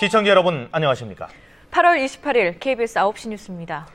시청자 여러분 안녕하십니까? 8월 28일 KBS 9시 뉴스입니다.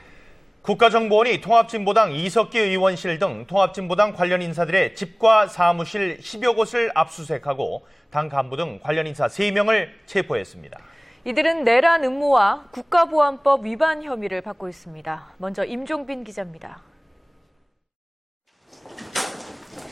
국가정보원이 통합진보당 이석기 의원실 등 통합진보당 관련 인사들의 집과 사무실 10여 곳을 압수수색하고 당 간부 등 관련 인사 3명을 체포했습니다. 이들은 내란 음모와 국가보안법 위반 혐의를 받고 있습니다. 먼저 임종빈 기자입니다.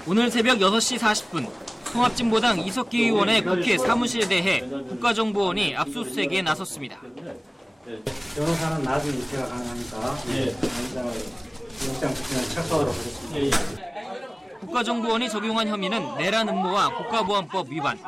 오늘 새벽 6시 40분 통합진보당 이석기 의원의 국회 사무실에 대해 국가정보원이 압수수색에 나섰습니다. 변호사는 나중에 제가 가능하니까 예. 영장 부팅을 착수하도록 하겠습니다. 국가정보원이 적용한 혐의는 내란 음모와 국가보안법 위반,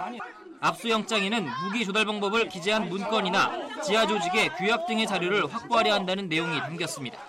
압수영장에는 무기 조달 방법을 기재한 문건이나 지하 조직의 규약 등의 자료를 확보하려 한다는 내용이 담겼습니다.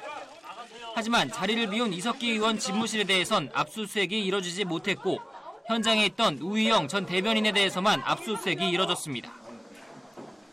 하지만 자리를 비운 이석기 의원 집무실에 대해선 압수수색이 이뤄지지 못했고 현장에 있던 우희영 전 대변인에 대해서만 압수수색이 이뤄졌습니다.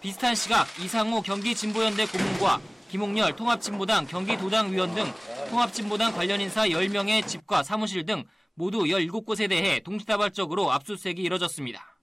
비슷한 시각 이상호 경기진보연대 고문과 김홍열 통합진보당 경기도당 위원 등 통합진보당 관련 인사 10명의 집과 사무실 등 모두 17곳에 대해 동시다발적으로 압수수색이 이뤄졌습니다.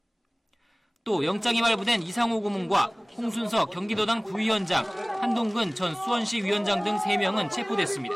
또 영장이 발부된 이상호 고문과 홍순석 경기도당 부위원장, 한동근 전 수원시 위원장 등 3명은 체포됐습니다.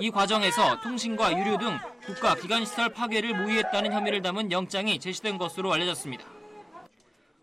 이 과정에서 통신과 유류 등 국가 기관시설 파괴를 모의했다는 혐의를 담은 영장이 제시된 것으로 알려졌습니다.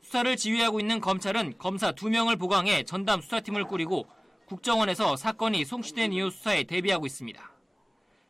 수사를 지휘하고 있는 검찰은 검사 2명을 보강해 전담 수사팀을 꾸리고 국정원에서 사건이 송치된 이후 수사에 대비하고 있습니다.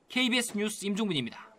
KBS 뉴스 임종빈입니다.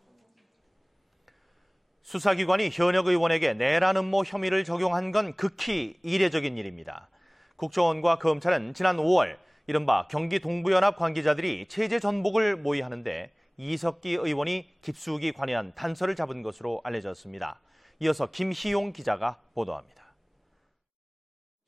수사기관이 현역 의원에게 내란 음모 혐의를 적용한 건 극히 이례적인 일입니다. 국정원과 검찰은 지난 5월 이른바 경기 동부연합 관계자들이 체제 전복을 모의하는데 이석기 의원이 깊숙이 관여한 단서를 잡은 것으로 알려졌습니다. 이어서 김희용 기자가 보도합니다.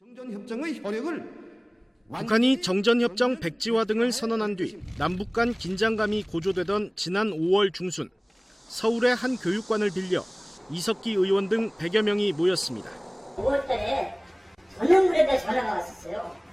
정전협정의 효력을 북한이 정전협정 백지화 등을 선언한 뒤 남북 간 긴장감이 고조되던 지난 5월 중순 서울의 한 교육관을 빌려 이석기 의원 등 100여 명이 모였습니다. 5월달에 전현무에다 전화가 왔었어요.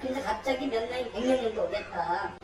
그래서 갑자기 몇 명이 100명 정도 오겠다.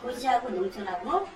고시하고 농촌하고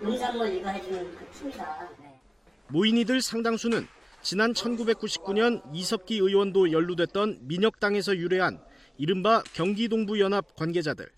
농산물 이거 해주는 그 춤이다. 네. 모인 이들 상당수는 지난 1999년 이석기 의원도 연루됐던 민혁당에서 유래한 이른바 경기동부연합 관계자들.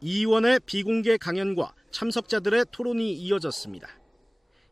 이 의원의 비공개 강연과 참석자들의 토론이 이어졌습니다.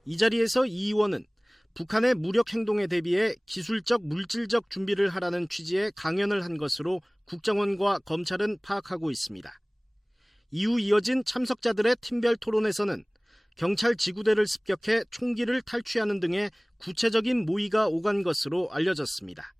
이 자리에서 이 의원은 북한의 무력 행동에 대비해 기술적 물질적 준비를 하라는 취지의 강연을 한 것으로 국정원과 검찰은 파악하고 있습니다. 이후 이어진 참석자들의 팀별 토론에서는 경찰 지구대를 습격해 총기를 탈취하는 등의 구체적인 모의가 오간 것으로 알려졌습니다.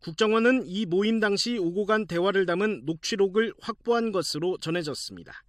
국정원은 이 모임 당시 오고 간 대화를 담은 녹취록을 확보한 것으로 전해졌습니다.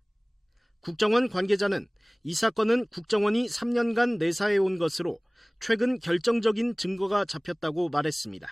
국정원 관계자는 이 사건은 국정원이 3년간 내사해 온 것으로 최근 결정적인 증거가 잡혔다고 말했습니다.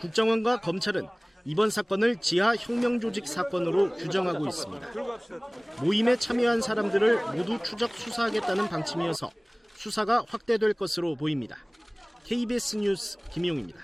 국정원과 검찰은 이번 사건을 지하 혁명 조직 사건으로 규정하고 있습니다. 모임에 참여한 사람들을 모두 추적 수사하겠다는 방침이어서 수사가 확대될 것으로 보입니다. KBS 뉴스 김용입니다.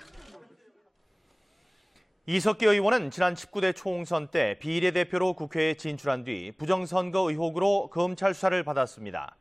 이석기 의원은 지난 19대 총선 때 비례대표로 국회에 진출한 뒤 부정선거 의혹으로 검찰 수사를 받았습니다.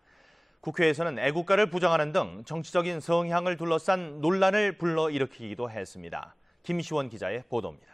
국회에서는 애국가를 부정하는 등 정치적인 성향을 둘러싼 논란을 불러일으키기도 했습니다. 김시원 기자의 보도입니다.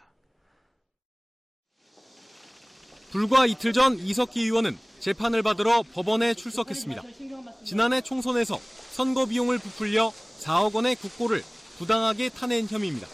불과 이틀 전 이석기 의원은 재판을 받으러 법원에 출석했습니다. 지난해 총선에서 선거 비용을 부풀려 4억 원의 국고를 부당하게 타낸 혐의입니다.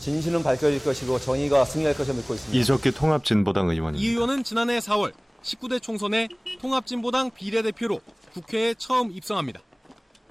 진실은 밝혀질 것이고 정의가 승리할 것을 믿고 있습니다. 이석기 통합진보당 의원입니다. 이 의원은 지난해 4월 19대 총선에 통합진보당 비례대표로 국회에 처음 입성합니다.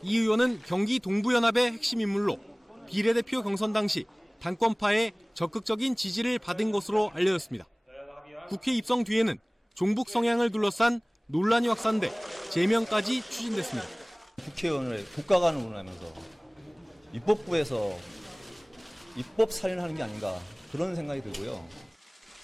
이 의원은 경기 동부연합의 핵심 인물로 비례대표 경선 당시 당권파의 적극적인 지지를 받은 것으로 알려졌습니다. 국회 입성 뒤에는 종북 성향을 둘러싼 논란이 확산돼 제명까지 추진됐습니다. 국회의원을 국가관을 운운하면서 입법부에서 입법 살인하는 게 아닌가 그런 생각이 들고요.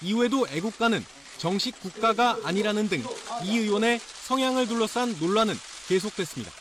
이후에도 애국가는 정식 국가가 아니라는 등 이 의원의 성향을 둘러싼 논란은 계속됐습니다.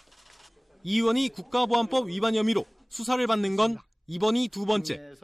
이 의원이 국가보안법 위반 혐의로 수사를 받는 건 이번이 두 번째.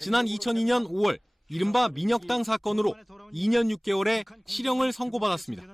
지난 2002년 5월 이른바 민혁당 사건으로 2년 6개월의 실형을 선고받았습니다.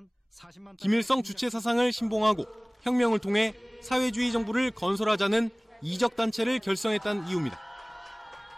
김일성 주체 사상을 신봉하고 혁명을 통해 사회주의 정부를 건설하자는 이적 단체를 결성했다는 이유입니다.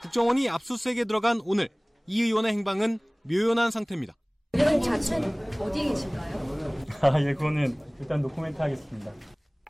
국정원이 압수수색에 들어간 오늘 이 의원의 행방은 묘연한 상태입니다. 의원 자체는 어디에 계신가요? 아, 예, 그거는 일단 노코멘트 하겠습니다.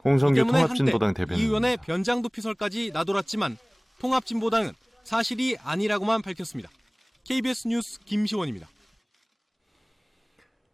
홍성규 통합진보당 대변인 이 의원의 변장 도 피설까지 나돌았지만 통합진보당은 사실이 아니라고만 밝혔습니다. KBS 뉴스 김시원입니다.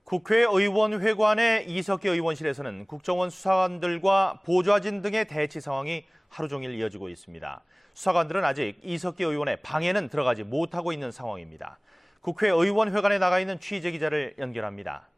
국회의원회관의 이석기 의원실에서는 국정원 수사관들과 보좌진 등의 대치 상황이 하루 종일 이어지고 있습니다. 수사관들은 아직 이석기 의원의 방에는 들어가지 못하고 있는 상황입니다. 국회의원회관에 나가 있는 취재 기자를 연결합니다.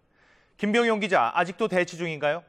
김병용 기자, 아직도 대치 중인가요?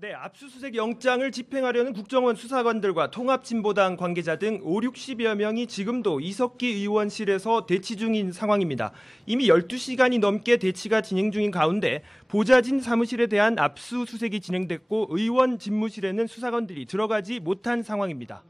네, 압수수색 영장을 집행하려는 국정원 수사관들과 통합진보당 관계자 등 5, 60여 명이 지금도 이석기 의원실에서 대치 중인 상황입니다. 이미 12시간이 넘게 대치가 진행 중인 가운데 보좌진 사무실에 대한 압수수색이 진행됐고 의원 집무실에는 수사관들이 들어가지 못한 상황입니다.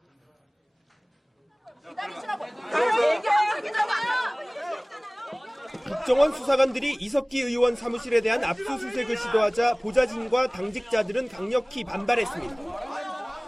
국정원 수사관들이 이석기 의원 사무실에 대한 압수수색을 시도하자 보좌진과 당직자들은 강력히 반발했습니다.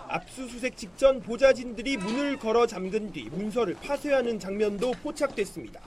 압수수색 직전 보좌진들이 문을 걸어 잠근 뒤 문서를 파쇄하는 장면도 포착됐습니다.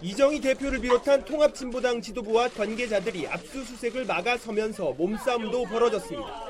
이정희 대표를 비롯한 통합진보당 지도부와 관계자들이 압수수색을 막아서면서 몸싸움도 벌어졌습니다.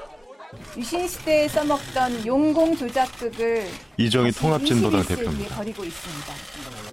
유신 시대에 써먹던 용공 조작극을 이정희 통합진보당 21세기에 대표입니다. 벌이고 있습니다.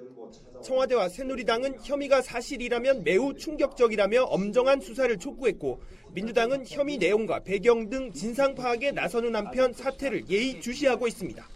청와대와 새누리당은 혐의가 사실이라면 매우 충격적이라며 엄정한 수사를 촉구했고 민주당은 혐의 내용과 배경 등 진상 파악에 나서는 한편 사태를 예의주시하고 있습니다.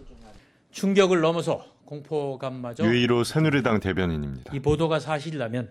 충격을 넘어서 공포감마저 유일호 새누리당 대변인입니다. 이 보도가 사실이라면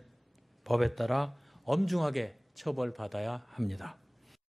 법에 따라 엄중하게 처벌받아야 합니다.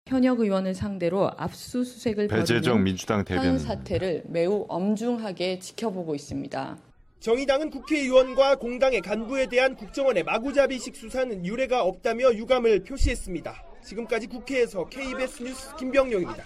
현역 의원을 상대로 압수수색을 배재정 민주당 현 대변인입니다. 사태를 매우 엄중하게 지켜보고 있습니다. 정의당은 국회의원과 공당의 간부에 대한 국정원의 마구잡이식 수사는 유례가 없다며 유감을 표시했습니다. 지금까지 국회에서 KBS 뉴스 김병용입니다.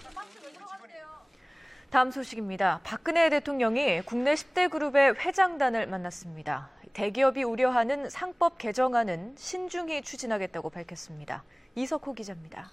다음 소식입니다. 박근혜 대통령이 국내 10대 그룹의 회장단을 만났습니다. 대기업이 우려하는 상법 개정안은 신중히 추진하겠다고 밝혔습니다. 이석호 기자입니다.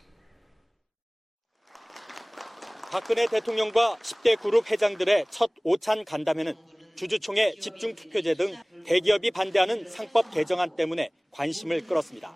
박근혜 대통령과 10대 그룹 회장들의 첫 오찬 간담회는 주주총회 집중투표제 등 대기업이 반대하는 상법 개정안 때문에 관심을 끌었습니다.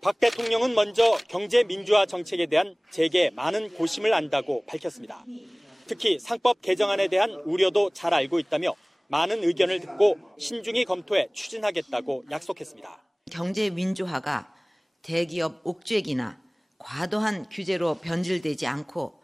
박 대통령은 먼저 경제 민주화 정책에 대한 제게 많은 고심을 안다고 밝혔습니다. 특히 상법 개정안에 대한 우려도 잘 알고 있다며 많은 의견을 듣고 신중히 검토해 추진하겠다고 약속했습니다. 경제 민주화가 대기업 옥죄기나 과도한 규제로 변질되지 않고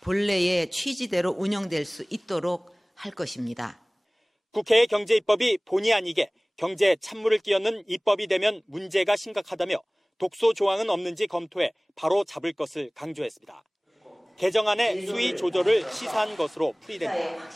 본래의 취지대로 운영될 수 있도록 할 것입니다. 국회의 경제 입법이 본의 아니게 경제에 찬물을 끼얹는 입법이 되면 문제가 심각하다며 독소 조항은 없는지 검토해 바로 잡을 것을 강조했습니다. 개정안의 수위 조절을 시사한 것으로 풀이됩니다.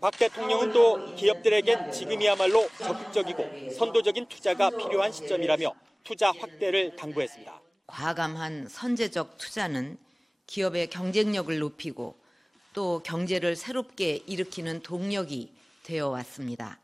박 대통령은 또 기업들에겐 지금이야말로 적극적이고 선도적인 투자가 필요한 시점이라며 투자 확대를 당부했습니다. 과감한 선제적 투자는 기업의 경쟁력을 높이고 또 경제를 새롭게 일으키는 동력이 되어 왔습니다.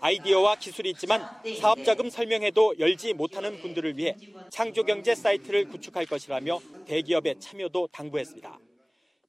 아이디어와 기술이 있지만 사업 자금 설명회도 열지 못하는 분들을 위해 창조 경제 사이트를 구축할 것이라며 대기업의 참여도 당부했습니다.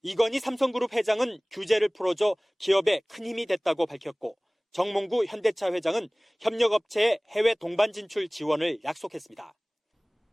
이건희 삼성그룹 회장은 규제를 풀어줘 기업에 큰 힘이 됐다고 밝혔고 정몽구 현대차 회장은 협력업체의 해외 동반 진출 지원을 약속했습니다.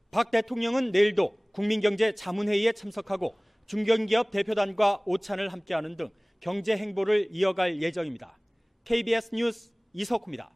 박 대통령은 내일도 국민경제 자문회의에 참석하고 중견기업 대표단과 오찬을 함께하는 등 경제 행보를 이어갈 예정입니다. KBS 뉴스 이석호입니다.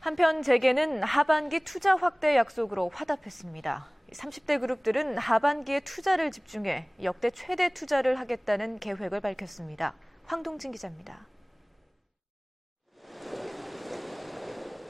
한편 재계는 하반기 투자 확대 약속으로 화답했습니다. 30대 그룹들은 하반기에 투자를 집중해 역대 최대 투자를 하겠다는 계획을 밝혔습니다. 황동진 기자입니다.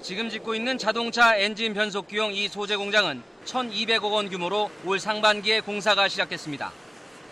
지금 짓고 있는 자동차 엔진 변속기용 이 소재 공장은 1,200억 원 규모로 올 상반기에 공사가 시작됐습니다.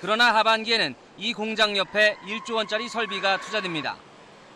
그러나 하반기에는 이 공장 옆에 1조 원짜리 설비가 투자됩니다.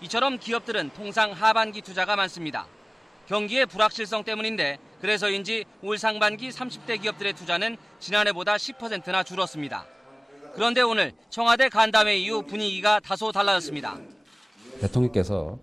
이처럼 기업들은 통상 하반기 투자가 많습니다. 경기의 불확실성 때문인데 그래서인지 올 상반기 30대 기업들의 투자는 지난해보다 10%나 줄었습니다. 그런데 오늘 청와대 간담회 이후 분위기가 다소 달라졌습니다. 대통령께서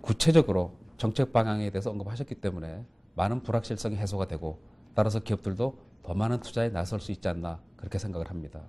구체적으로 정책 방향에 대해서 언급하셨기 때문에 많은 불확실성이 해소가 되고 따라서 기업들도 더 많은 투자에 나설 수 있지 않나 그렇게 생각을 합니다.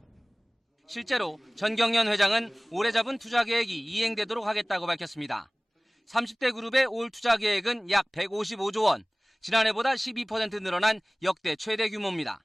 실제로 전경련 회장은 올해 잡은 투자 계획이 이행되도록 하겠다고 밝혔습니다. 30대 그룹의 올 투자 계획은 약 155조 원, 지난해보다 12% 늘어난 역대 최대 규모입니다.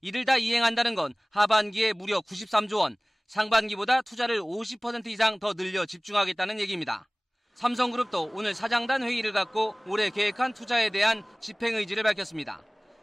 이를 다 이행한다는 건 하반기에 무려 93조 원, 상반기보다 투자를 50% 이상 더 늘려 집중하겠다는 얘기입니다. 삼성그룹도 오늘 사장단 회의를 갖고 올해 계획한 투자에 대한 집행 의지를 밝혔습니다.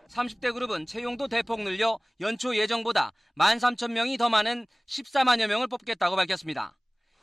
30대 그룹은 채용도 대폭 늘려 연초 예정보다 13,000명이 더 많은 14만여 명을 뽑겠다고 밝혔습니다.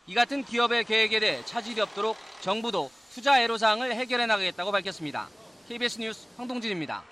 이 같은 기업의 계획에 대해 차질이 없도록 정부도 투자 애로사항을 해결해 나가겠다고 밝혔습니다. KBS 뉴스 황동진입니다.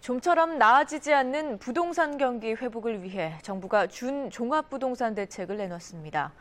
좀처럼 나아지지 않는 부동산 경기 회복을 위해 정부가 준 종합부동산 대책을 내놨습니다.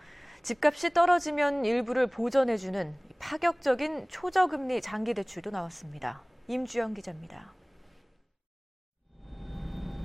집값이 떨어지면 일부를 보전해주는 파격적인 초저금리 장기 대출도 나왔습니다. 임주영 기자입니다.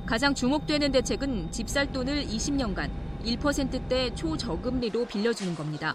가장 주목되는 대책은 집살 돈을 20년간 1%대 초저금리로 빌려주는 겁니다.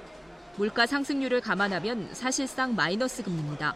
물가 상승률을 감안하면 사실상 마이너스 금리입니다.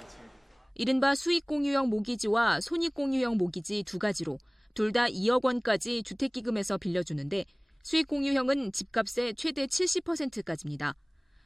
이른바 수익공유형 모기지와 손익공유형 모기지 두 가지로 둘 다 2억 원까지 주택기금에서 빌려주는데 수익 공유형은 집값의 최대 70%까지입니다.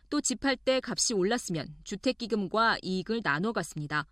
또 집할 때 값이 올랐으면 주택기금과 이익을 나눠 갔습니다.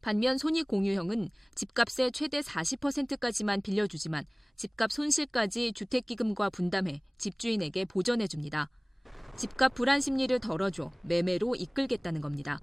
반면 손익 공유형은 집값의 최대 40%까지만 빌려주지만 집값 손실까지 주택기금과 분담해 집주인에게 보전해 줍니다. 집값 불안 심리를 덜어줘 매매로 이끌겠다는 겁니다.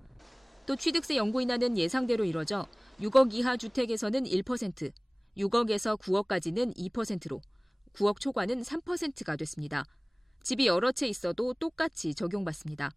또 취득세 연구 인하는 예상대로 이뤄져 6억 이하 주택에서는 1%, 6억에서 9억까지는 2%로 9억 초과는 3%가 됐습니다. 집이 여러 채 있어도 똑같이 적용받습니다.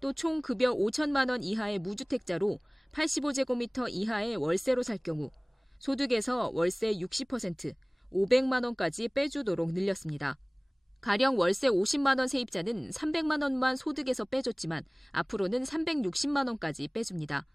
또 총 급여 5천만 원 이하의 무주택자로 85제곱미터 이하의 월세로 살 경우 소득에서 월세 60%, 500만 원까지 빼주도록 늘렸습니다. 가령 월세 50만 원 세입자는 300만 원만 소득에서 빼줬지만 앞으로는 360만 원까지 빼줍니다.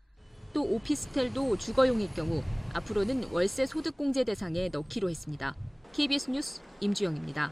또 오피스텔도 주거용일 경우 앞으로는 월세 소득공제 대상에 넣기로 했습니다. KBS 뉴스 임주영입니다.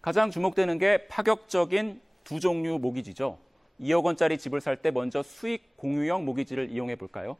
가장 주목되는 게 파격적인 두 종류 모기지죠. 2억 원짜리 집을 살 때 먼저 수익 공유형 모기지를 이용해 볼까요?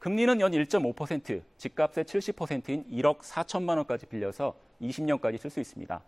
금리는 연 1.5%, 집값의 70%인 1억 4천만 원까지 빌려서 20년까지 쓸 수 있습니다.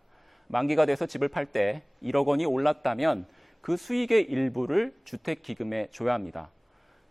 만기가 돼서 집을 팔 때 1억 원이 올랐다면 그 수익의 일부를 주택기금에 줘야 합니다.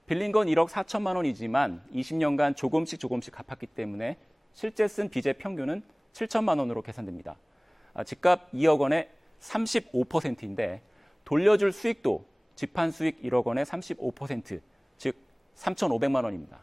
빌린 건 1억 4천만 원이지만 20년간 조금씩 조금씩 갚았기 때문에 실제 쓴 빚의 평균은 7천만 원으로 계산됩니다. 아, 집값 2억 원에 35%인데 돌려줄 수익도 집한 수익 1억 원에 35%, 즉 3,500만 원입니다.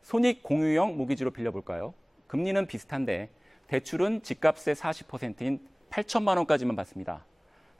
손익 공유형 모기지로 빌려볼까요? 금리는 비슷한데 대출은 집값의 40%인 8천만 원까지만 받습니다.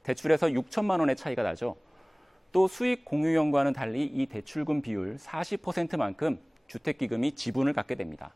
대출에서 6천만 원의 차이가 나죠. 또 수익 공유형과는 달리 이 대출금 비율 40%만큼 주택기금이 지분을 갖게 됩니다.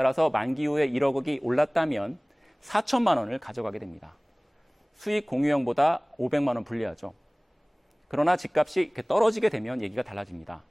따라서 만기 후에 1억 원이 올랐다면 4천만 원을 가져가게 됩니다. 수익 공유형보다 500만 원 불리하죠. 그러나 집값이 떨어지게 되면 얘기가 달라집니다.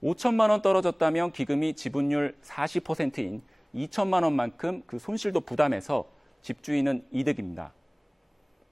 5천만 원 떨어졌다면 기금이 지분율 40%인 2천만 원만큼 그 손실도 부담해서 집주인은 이득입니다.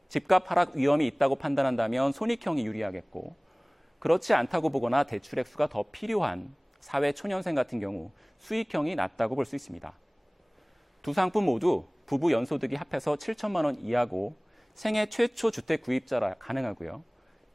집값 하락 위험이 있다고 판단한다면 손익형이 유리하겠고 그렇지 않다고 보거나 대출 액수가 더 필요한 사회 초년생 같은 경우 수익형이 낮다고 볼 수 있습니다. 두 상품 모두 부부 연소득이 합해서 7천만 원 이하고 생애 최초 주택 구입자라 가능하고요.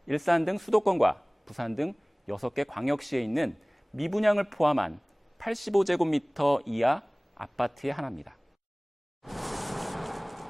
일산 등 수도권과 부산 등 6개 광역시에 있는 미분양을 포함한 85제곱미터 이하 아파트의 하나입니다.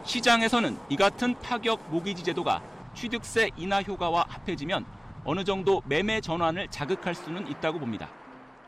시장에서는 이 같은 파격 모기지 제도가 취득세 인하 효과와 합해지면 어느 정도 매매 전환을 자극할 수는 있다고 봅니다.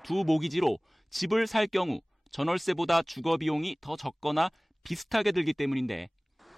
두 모기지로 집을 살 경우 전월세보다 주거 비용이 더 적거나 비슷하게 들기 때문인데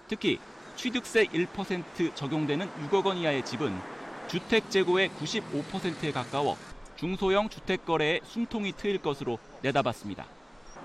특히 취득세 1% 적용되는 6억 원 이하의 집은 주택 재고의 95%에 가까워 중소형 주택 거래에 숨통이 트일 것으로 내다봤습니다.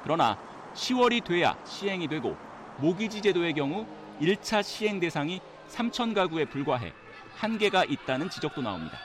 그러나 10월이 돼야 시행이 되고 모기지 제도의 경우 1차 시행 대상이 3천 가구에 불과해 한계가 있다는 지적도 나옵니다.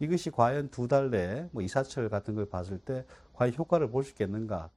이것이 과연 두 달 내에 뭐 이사철 같은 걸 봤을 때 과연 효과를 볼 수 있겠는가?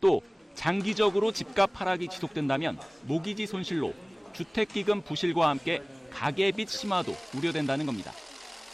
또 장기적으로 집값 하락이 지속된다면 모기지 손실로 주택기금 부실과 함께 가계빚 심화도 우려된다는 겁니다.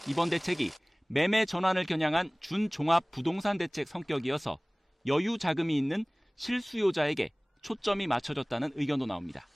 이번 대책이 매매 전환을 겨냥한 준종합 부동산 대책 성격이어서 여유 자금이 있는 실수요자에게 초점이 맞춰졌다는 의견도 나옵니다.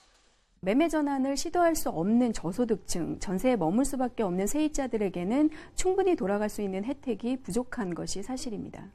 매매 전환을 시도할 수 없는 저소득층, 전세에 머물 수밖에 없는 세입자들에게는 충분히 돌아갈 수 있는 혜택이 부족한 것이 사실입니다.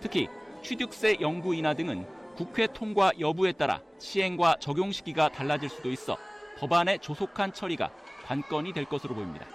특히 취득세 영구 인하 등은 국회 통과 여부에 따라 시행과 적용 시기가 달라질 수도 있어 법안의 조속한 처리가 관건이 될 것으로 보입니다.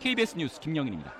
KBS 뉴스 김영인입니다.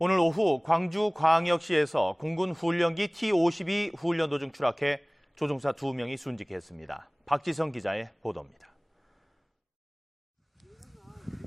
오늘 오후 광주 광역시에서 공군 훈련기 T-52 훈련 도중 추락해 조종사 2명이 순직했습니다. 박지성 기자의 보도입니다.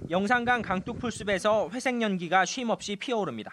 영산강 강둑 풀숲에서 회색 연기가 쉼없이 피어오릅니다.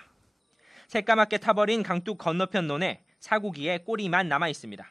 새까맣게 타버린 강둑 건너편 논에 사고기에 꼬리만 남아 있습니다.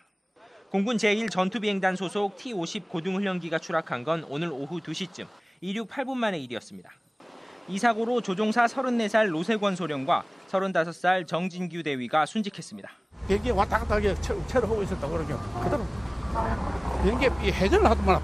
공군 제1전투비행단 소속 T-50 고등훈련기가 추락한 건 오늘 오후 2시쯤 이륙 8분 만의 일이었습니다. 이 사고로 조종사 34살 노세권 소령과 35살 정진규 대위가 순직했습니다. 비행기 왔다 갔다 하게 체를 하고 있었다고 그러죠. 그대로 비행기 회전을 하더만.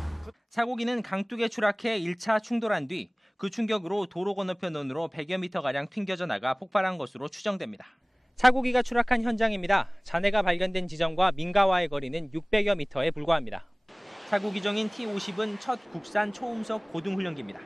사고기는 강둑에 추락해 1차 충돌한 뒤 그 충격으로 도로 건너편으로 100여 미터 가량 튕겨져 나가 폭발한 것으로 추정됩니다. 사고기가 추락한 현장입니다. 잔해가 발견된 지점과 민가와의 거리는 600여 미터에 불과합니다. 사고 기종인 T-50은 첫 국산 초음속 고등훈련기입니다.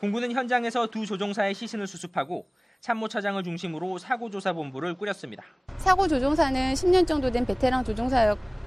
공군은 현장에서 두 조종사의 시신을 수습하고 참모차장을 중심으로 사고조사본부를 꾸렸습니다. 사고 조종사는 10년 정도 된 베테랑 조종사였고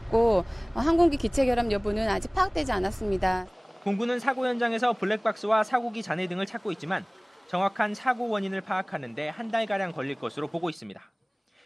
항공기 기체 결함 여부는 아직 파악되지 않았습니다. 공군은 사고 현장에서 블랙박스와 사고기 잔해 등을 찾고 있지만 정확한 사고 원인을 파악하는 데 한 달가량 걸릴 것으로 보고 있습니다.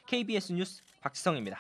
KBS 뉴스 박지성입니다.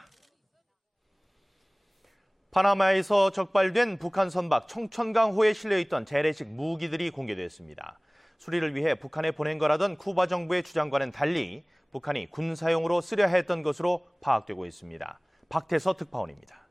파나마에서 적발된 북한 선박 청천강호에 실려 있던 재래식 무기들이 공개됐습니다. 수리를 위해 북한에 보낸 거라던 쿠바 정부의 주장과는 달리 북한이 군사용으로 쓰려 했던 것으로 파악되고 있습니다. 박태서 특파원입니다.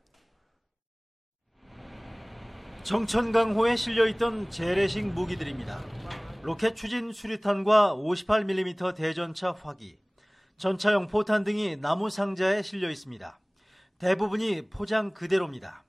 청천강호에 실려있던 재래식 무기들입니다. 로켓 추진 수류탄과 58mm 대전차 화기, 전차용 포탄 등이 나무 상자에 실려 있습니다. 대부분이 포장 그대로입니다.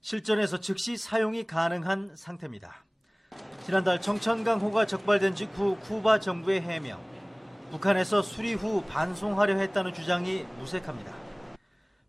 실전에서 즉시 사용이 가능한 상태입니다. 지난달 청천강호가 적발된 직후 쿠바 정부의 해명, 북한에서 수리 후 반송하려 했다는 주장이 무색합니다.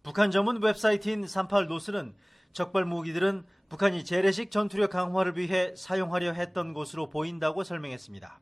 북한 전문 웹사이트인 38노스는 적발 무기들은 북한이 재래식 전투력 강화를 위해 사용하려 했던 것으로 보인다고 설명했습니다.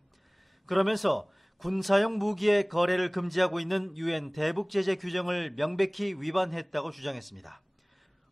그러면서 군사용 무기의 거래를 금지하고 있는 유엔 대북 제재 규정을 명백히 위반했다고 주장했습니다.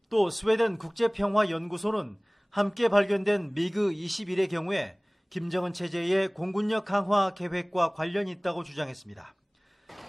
또 스웨덴 국제평화연구소는 함께 발견된 미그 21의 경우에 김정은 체제의 공군력 강화 계획과 관련이 있다고 주장했습니다.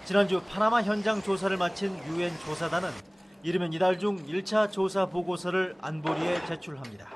지난주 파나마 현장 조사를 마친 유엔 조사단은 이르면 이달 중 1차 조사 보고서를 안보리에 제출합니다.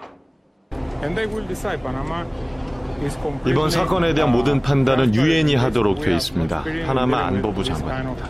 이번 사건에 대한 모든 판단은 유엔이 하도록 돼 있습니다. 파나마 안보부 장관입니다.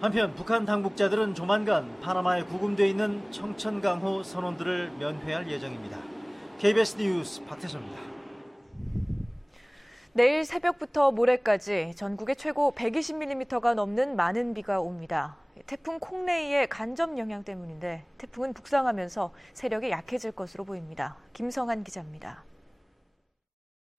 한편 북한 당국자들은 조만간 파나마에 구금되어 있는 청천강호 선원들을 면회할 예정입니다. KBS 뉴스 박태서입니다. 내일 새벽부터 모레까지 전국에 최고 120mm가 넘는 많은 비가 옵니다. 태풍 콩레이의 간접 영향 때문인데 태풍은 북상하면서 세력이 약해질 것으로 보입니다. 김성한 기자입니다.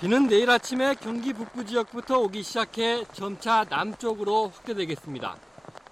비는 내일 아침에 경기 북부 지역부터 오기 시작해 점차 남쪽으로 확대되겠습니다.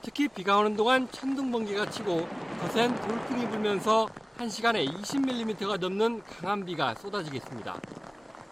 특히 비가 오는 동안 천둥 번개가 치고 거센 돌풍이 불면서 1시간에 20mm가 넘는 강한 비가 쏟아지겠습니다.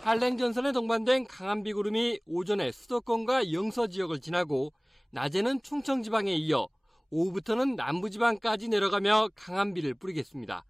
한랭 전선에 동반된 강한 비구름이 오전에 수도권과 영서 지역을 지나고 낮에는 충청 지방에 이어 오후부터는 남부 지방까지 내려가며 강한 비를 뿌리겠습니다.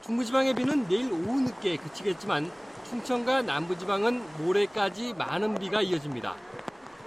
중부 지방의 비는 내일 오후 늦게 그치겠지만 충청과 남부지방은 모레까지 많은 비가 이어집니다.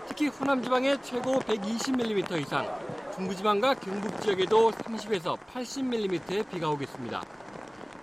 특히 호남지방에 최고 120mm 이상, 중부지방과 경북 지역에도 30에서 80mm의 비가 오겠습니다.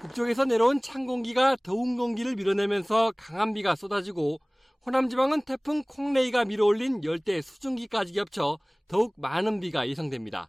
북쪽에서 내려온 찬 공기가 더운 공기를 밀어내면서 강한 비가 쏟아지고 호남지방은 태풍 콩레이가 밀어올린 열대 수증기까지 겹쳐 더욱 많은 비가 예상됩니다.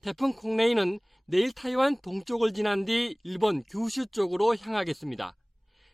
태풍 콩레이는 내일 타이완 동쪽을 지난 뒤 일본 규슈 쪽으로 향하겠습니다.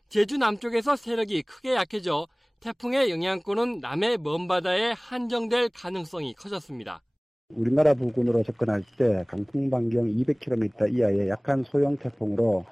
제주 남쪽에서 세력이 크게 약해져 태풍의 영향권은 남해 먼바다에 한정될 가능성이 커졌습니다. 우리나라 부근으로 접근할 때 강풍 반경 200km 이하의 약한 소형 태풍으로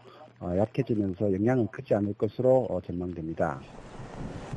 약해지면서 영향은 크지 않을 것으로 전망됩니다.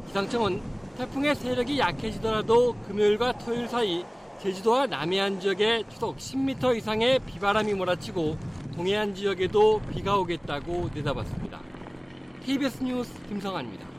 기상청은 태풍의 세력이 약해지더라도 금요일과 토요일 사이 제주도와 남해안 지역에 초속 10m 이상의 비바람이 몰아치고 동해안 지역에도 비가 오겠다고 내다봤습니다. KBS 뉴스 김성환입니다.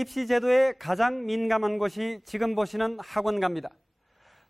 입시 제도에 가장 민감한 곳이 지금 보시는 학원가입니다.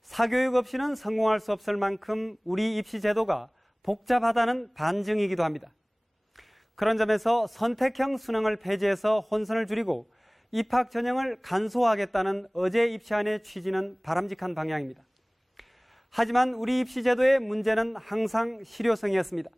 사교육 없이는 성공할 수 없을 만큼 우리 입시 제도가 복잡하다는 반증이기도 합니다. 그런 점에서 선택형 수능을 폐지해서 혼선을 줄이고 입학 전형을 간소화하겠다는 어제 입시안의 취지는 바람직한 방향입니다. 하지만 우리 입시 제도의 문제는 항상 실효성이었습니다.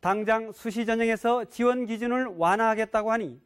당장 수시 전형에서 지원 기준을 완화하겠다고 하니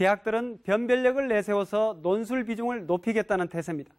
대학들은 변별력을 내세워서 논술 비중을 높이겠다는 태세입니다.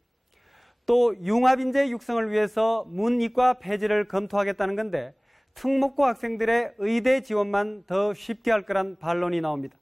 또 융합인재 육성을 위해서 문이과 폐지를 검토하겠다는 건데 특목고 학생들의 의대 지원만 더 쉽게 할 거란 반론이 나옵니다.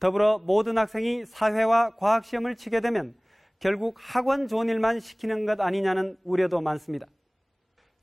더불어 모든 학생이 사회와 과학 시험을 치게 되면 결국 학원 좋은 일만 시키는 것 아니냐는 우려도 많습니다.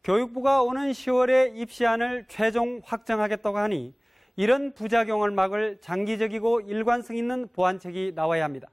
교육부가 오는 10월에 입시안을 최종 확정하겠다고 하니 이런 부작용을 막을 장기적이고 일관성 있는 보완책이 나와야 합니다.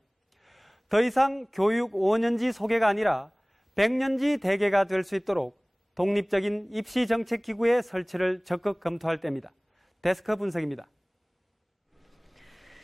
더 이상 교육 5년지 소개가 아니라 100년지 대계가 될 수 있도록 독립적인 입시 정책 기구의 설치를 적극 검토할 때입니다. 데스크 분석입니다.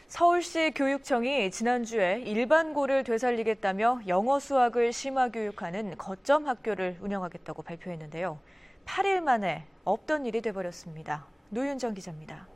서울시 교육청이 지난주에 일반고를 되살리겠다며 영어 수학을 심화 교육하는 거점 학교를 운영하겠다고 발표했는데요. 8일 만에 없던 일이 돼버렸습니다. 노윤정 기자입니다.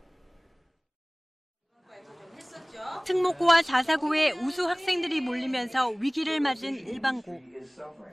특목고와 자사고에 우수 학생들이 몰리면서 위기를 맞은 일반고.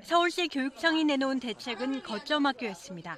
서울시 교육청이 내놓은 대책은 거점 학교였습니다.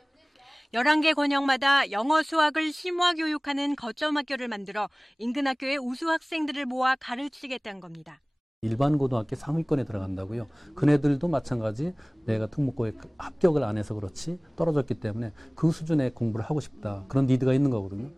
11개 권역마다 영어 수학을 심화 교육하는 거점 학교를 만들어 인근 학교의 우수 학생들을 모아 가르치겠다는 겁니다. 일반 고등학교 상위권에 들어간다고요. 그네들도 마찬가지 내가 특목고에 합격을 안 해서 그렇지 떨어졌기 때문에 그 수준의 공부를 하고 싶다. 그런 니드가 있는 거거든요.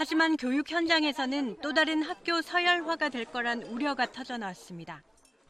하지만 교육 현장에서는 또 다른 학교 서열화가 될 거란 우려가 터져 나왔습니다.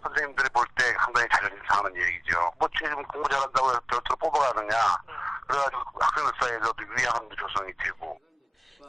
선생님들이 볼 때 상당히 자존심 상하는 얘기죠. 뭐 지금 공부 잘한다고 별도로 뽑아가느냐. 그래가지고 학생들 사이에서도 위화감도 조성이 되고.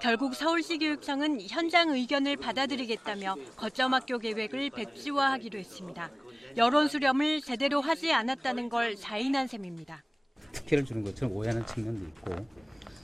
결국 서울시 교육청은 현장 의견을 받아들이겠다며 거점 학교 계획을 백지화하기로 했습니다. 여론 수렴을 제대로 하지 않았다는 걸 자인한 셈입니다. 특혜를 주는 것처럼 오해하는 측면도 있고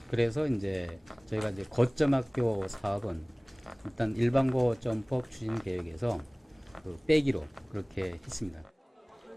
그래서 이제 저희가 이제 거점 학교 사업은 일단 일반고 점법 추진 계획에서 그 빼기로 그렇게 했습니다.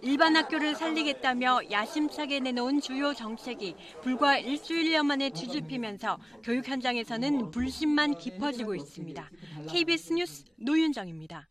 일반 학교를 살리겠다며 야심차게 내놓은 주요 정책이 불과 일주일여 만에 뒤집히면서 교육 현장에서는 불신만 깊어지고 있습니다. KBS 뉴스 노윤정입니다.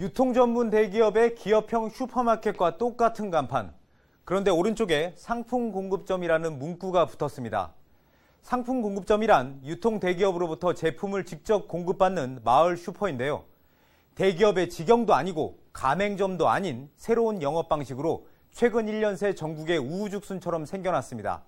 유통 전문 대기업의 기업형 슈퍼마켓과 똑같은 간판. 그런데 오른쪽에 상품 공급점이라는 문구가 붙었습니다. 상품 공급점이란 유통 대기업으로부터 제품을 직접 공급받는 마을 슈퍼인데요. 대기업의 직영도 아니고 가맹점도 아닌 새로운 영업 방식으로 최근 1년 새 전국의 우후죽순처럼 생겨났습니다.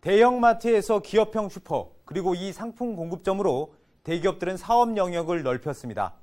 대형마트에서 기업형 슈퍼, 그리고 이 상품 공급점으로 대기업들은 사업 영역을 넓혔습니다.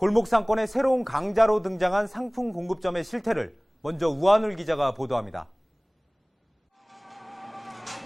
골목 상권의 새로운 강자로 등장한 상품 공급점의 실태를 먼저 우한울 기자가 보도합니다.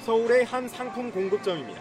서울의 한 상품 공급점입니다.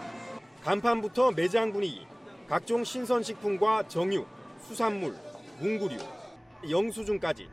간판부터 매장 분위기, 각종 신선식품과 정육, 수산물, 문구류, 영수증까지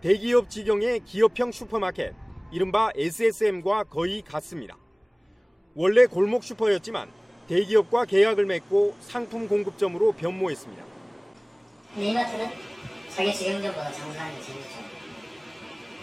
대기업 직영의 기업형 슈퍼마켓, 이른바 SSM과 거의 같습니다. 원래 골목 슈퍼였지만 대기업과 계약을 맺고 상품 공급점으로 변모했습니다. 이마트는 자기 직영점보다 장사하는 게 재밌죠.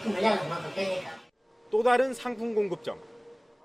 그 물량을 그만큼 빼니까. 또 다른 상품 공급점.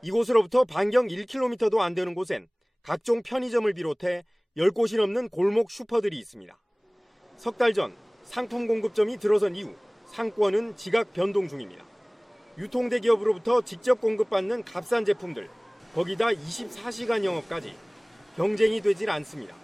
이곳으로부터 반경 1km도 안 되는 곳엔 각종 편의점을 비롯해 10곳이 넘는 골목 슈퍼들이 있습니다. 석 달 전 상품 공급점이 들어선 이후 상권은 지각 변동 중입니다. 유통대 기업으로부터 직접 공급받는 값싼 제품들, 거기다 24시간 영업까지 경쟁이 되질 않습니다.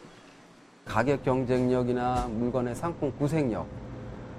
가격 경쟁력이나 물건의 상품 구색력,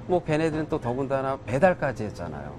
뭐 걔네들은 또 더군다나 배달까지 했잖아요.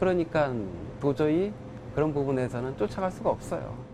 그러니까 도저히 그런 부분에서는 쫓아갈 수가 없어요.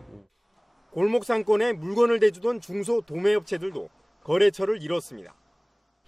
골목 상권에 물건을 대주던 중소 도매업체들도 거래처를 잃었습니다.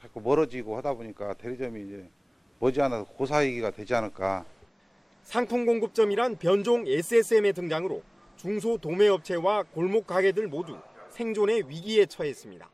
자꾸 멀어지고 하다 보니까 대리점이 이제 머지않아서 고사이기가 되지 않을까. 상품 공급점이란 변종 SSM의 등장으로 중소 도매업체와 골목 가게들 모두 생존의 위기에 처했습니다.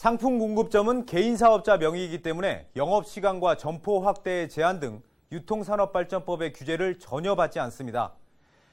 상품 공급점은 개인 사업자 명의이기 때문에 영업 시간과 점포 확대의 제한 등 유통산업발전법의 규제를 전혀 받지 않습니다.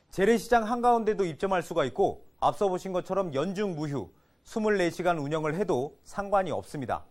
재래시장 한가운데도 입점할 수가 있고 앞서 보신 것처럼 연중 무휴 24시간 운영을 해도 상관이 없습니다.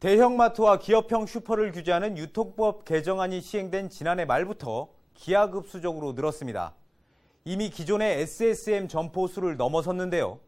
대형마트와 기업형 슈퍼를 규제하는 유통법 개정안이 시행된 지난해 말부터 기하급수적으로 늘었습니다. 이미 기존의 SSM 점포 수를 넘어섰는데요.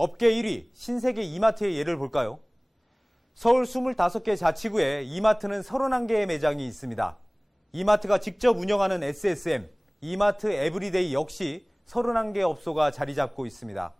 업계 1위 신세계 이마트의 예를 볼까요? 서울 25개 자치구에 이마트는 31개의 매장이 있습니다. 이마트가 직접 운영하는 SSM, 이마트 에브리데이 역시 31개 업소가 자리 잡고 있습니다.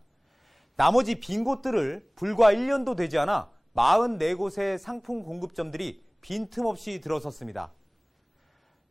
나머지 빈 곳들을 불과 1년도 되지 않아 44곳의 상품 공급점들이 빈틈없이 들어섰습니다.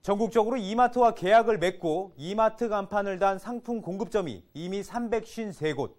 전국적으로 이마트와 계약을 맺고 이마트 간판을 단 상품 공급점이 이미 353곳,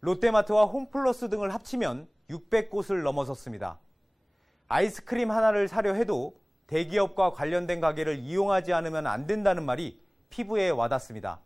롯데마트와 홈플러스 등을 합치면 600곳을 넘어섰습니다. 아이스크림 하나를 사려 해도 대기업과 관련된 가게를 이용하지 않으면 안 된다는 말이 피부에 와닿습니다.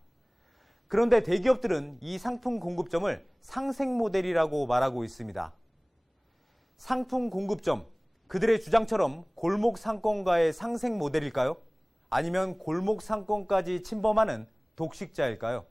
그런데 대기업들은 이 상품 공급점을 상생 모델이라고 말하고 있습니다. 상품 공급점, 그들의 주장처럼 골목 상권가의 상생 모델일까요? 아니면 골목 상권까지 침범하는 독식자일까요?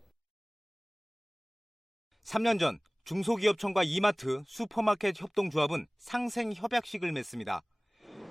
3년 전 중소기업청과 이마트, 슈퍼마켓 협동조합은 상생 협약식을 맺습니다.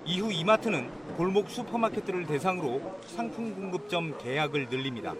이후 이마트는 골목 슈퍼마켓들을 대상으로 상품 공급점 계약을 늘립니다.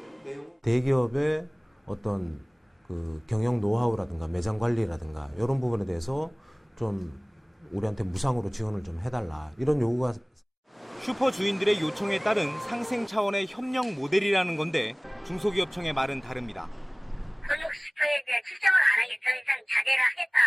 대기업의 어떤 그 경영 노하우라든가 매장 관리라든가 이런 부분에 대해서 좀 우리한테 무상으로 지원을 좀 해달라 이런 요구가 슈퍼 주인들의 요청에 따른 상생 차원의 협력 모델이라는 건데 중소기업청의 말은 다릅니다. 골목 슈퍼에 출정을 안 하겠다, 이상 자제를 하겠다.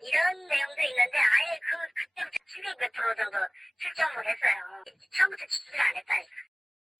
이런 내용도 있는데 아예 그 그때부터 700몇 프로 정도 출정을 했어요. 처음부터 지지를 안 했다.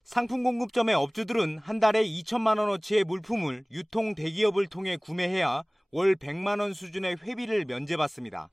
상품 공급점의 업주들은 한 달에 2천만 원어치의 물품을 유통 대기업을 통해 구매해야 월 100만 원 수준의 회비를 면제받습니다.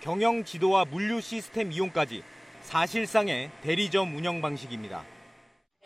경영 지도와 물류 시스템 이용까지 사실상의 대리점 운영 방식입니다.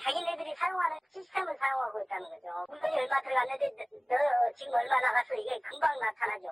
자기네들이 사용하는 시스템을 사용하고 있다는 거죠. 물건이 얼마 들어갔는데 너, 너 지금 얼마 나갔어 이게 금방 나타나죠.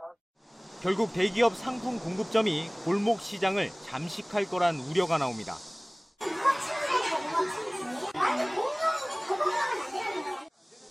결국 대기업 상품 공급점이 골목 시장을 잠식할 거란 우려가 나옵니다.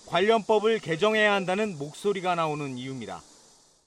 관련법을 개정해야 한다는 목소리가 나오는 이유입니다.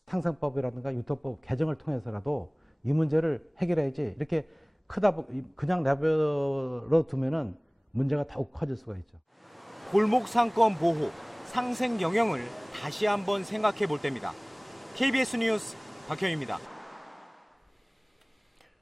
상생법이라든가 유통법 개정을 통해서라도 이 문제를 해결해야지 이렇게 크다 보- 그냥 내버려 두면은 문제가 더욱 커질 수가 있죠. 골목 상권 보호, 상생 영역을 다시 한번 생각해 볼 때입니다. KBS 뉴스 박현입니다.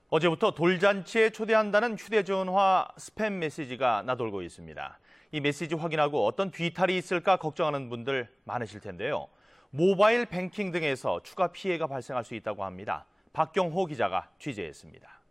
어제부터 돌잔치에 초대한다는 휴대전화 스팸 메시지가 나돌고 있습니다. 이 메시지 확인하고 어떤 뒤탈이 있을까 걱정하는 분들 많으실 텐데요. 모바일 뱅킹 등에서 추가 피해가 발생할 수 있다고 합니다. 박경호 기자가 취재했습니다.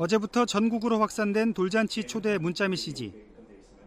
어제부터 전국으로 확산된 돌잔치 초대 문자 메시지.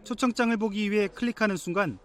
초청장을 보기 위해 클릭하는 순간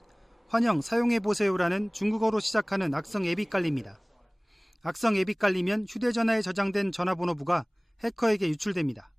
환영 사용해 보세요라는 중국어로 시작하는 악성 앱이 깔립니다. 악성 앱이 깔리면 휴대전화에 저장된 전화번호부가 해커에게 유출됩니다.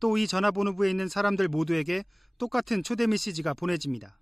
또 이 전화번호부에 있는 사람들 모두에게 똑같은 초대 메시지가 보내집니다.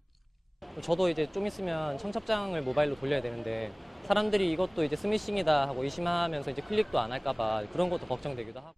저도 이제 좀 있으면 청첩장을 모바일로 돌려야 되는데 사람들이 이것도 이제 스미싱이다 하고 의심하면서 이제 클릭도 안 할까봐 그런 것도 걱정되기도 하고.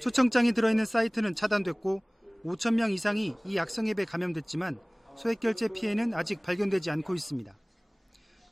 초청장이 들어있는 사이트는 차단됐고 5천 명 이상이 이 악성 앱에 감염됐지만 소액 결제 피해는 아직 발견되지 않고 있습니다.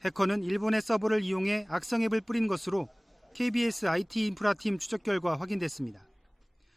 해커는 일본의 서버를 이용해 악성 앱을 뿌린 것으로 KBS IT 인프라팀 추적 결과 확인됐습니다.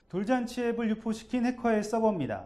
돌잔치 앱을 유포시킨 해커의 서버입니다.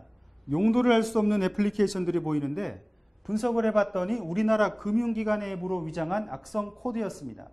용도를 알 수 없는 애플리케이션들이 보이는데 분석을 해봤더니 우리나라 금융기관의 앱으로 위장한 악성 코드였습니다.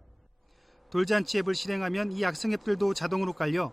돌잔치 앱을 실행하면 이 악성 앱들도 자동으로 깔려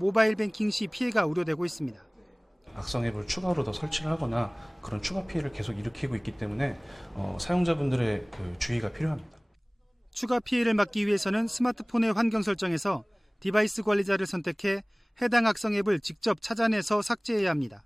모바일 뱅킹 시 피해가 우려되고 있습니다. 악성 앱을 추가로 더 설치를 하거나 그런 추가 피해를 계속 일으키고 있기 때문에 어, 사용자분들의 그 주의가 필요합니다. 추가 피해를 막기 위해서는 스마트폰의 환경 설정에서 디바이스 관리자를 선택해 해당 악성 앱을 직접 찾아내서 삭제해야 합니다.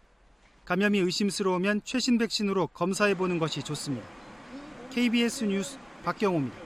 감염이 의심스러우면 최신 백신으로 검사해 보는 것이 좋습니다. KBS 뉴스 박경호입니다.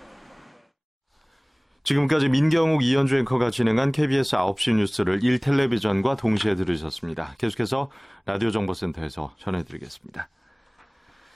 지금까지 민경욱 이현주 앵커가 진행한 KBS 9시 뉴스를 1텔레비전과 동시에 들으셨습니다. 계속해서 라디오 정보센터에서 전해드리겠습니다.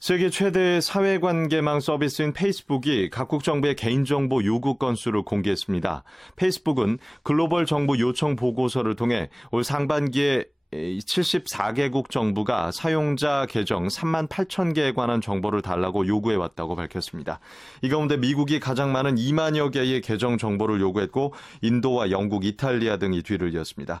세계 최대 사회관계망 서비스인 페이스북이 각국 정부의 개인정보 요구 건수를 공개했습니다. 페이스북은 글로벌 정부 요청 보고서를 통해 올 상반기에 74개국 정부가 사용자 계정 3만 8천 개에 관한 정보를 달라고 요구해 왔다고 밝혔습니다. 이 가운데 미국이 가장 많은 2만여 개의 계정 정보를 요구했고 인도와 영국, 이탈리아 등이 뒤를 이었습니다.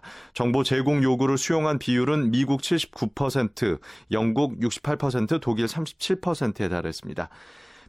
정보 제공 요구를 수용한 비율은 미국 79%, 영국 68%, 독일 37%에 달했습니다.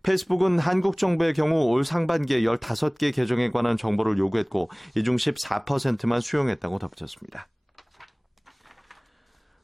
페이스북은 한국 정부의 경우 올 상반기에 15개 계정에 관한 정보를 요구했고 이 중 14%만 수용했다고 덧붙였습니다.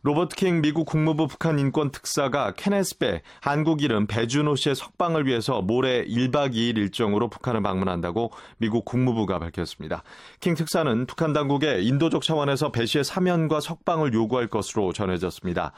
로버트 킹 미국 국무부 북한 인권 특사가 케네스베 한국 이름 배준호 씨의 석방을 위해서 모레 1박 2일 일정으로 북한을 방문한다고 미국 국무부가 밝혔습니다. 킹 특사는 북한 당국에 인도적 차원에서 배 씨의 사면과 석방을 요구할 것으로 전해졌습니다.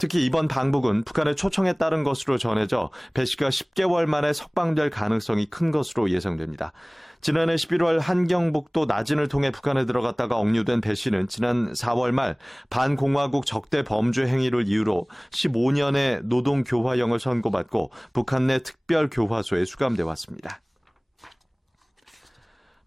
특히 이번 방북은 북한의 초청에 따른 것으로 전해져 배 씨가 10개월 만에 석방될 가능성이 큰 것으로 예상됩니다. 지난해 11월 한경북도 나진을 통해 북한에 들어갔다가 억류된 배 씨는 지난 4월 말 반공화국 적대 범죄 행위를 이유로 15년의 노동 교화형을 선고받고 북한 내 특별 교화소에 수감돼 왔습니다.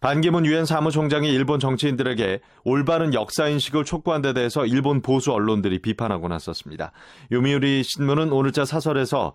반기문 유엔 사무총장이 일본 정치인들에게 올바른 역사 인식을 촉구한 데 대해서 일본 보수 언론들이 비판하고 나섰습니다. 요미우리 신문은 오늘자 사설에서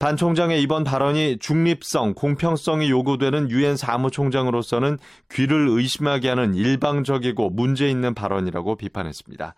반 총장의 이번 발언이 중립성, 공평성이 요구되는 유엔 사무총장으로서는 귀를 의심하게 하는 일방적이고 문제 있는 발언이라고 비판했습니다.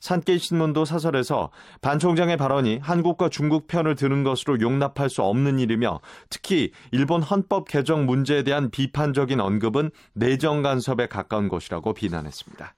산케이 신문도 사설에서 반 총장의 발언이 한국과 중국 편을 드는 것으로 용납할 수 없는 일이며 특히 일본 헌법 개정 문제에 대한 비판적인 언급은 내정 간섭에 가까운 것이라고 비난했습니다.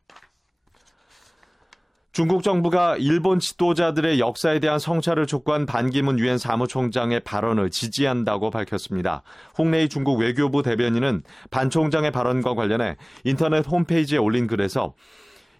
중국 정부가 일본 지도자들의 역사에 대한 성찰을 촉구한 반기문 유엔 사무총장의 발언을 지지한다고 밝혔습니다. 홍레이 중국 외교부 대변인은 반 총장의 발언과 관련해 인터넷 홈페이지에 올린 글에서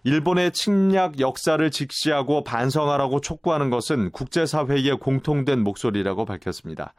일본의 침략 역사를 직시하고 반성하라고 촉구하는 것은 국제사회의 공통된 목소리라고 밝혔습니다.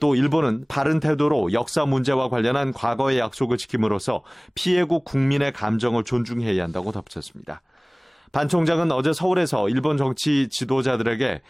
또 일본은 바른 태도로 역사 문제와 관련한 과거의 약속을 지킴으로써 피해국 국민의 감정을 존중해야 한다고 덧붙였습니다. 반 총장은 어제 서울에서 일본 정치 지도자들에게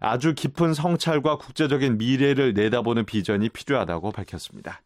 아주 깊은 성찰과 국제적인 미래를 내다보는 비전이 필요하다고 밝혔습니다.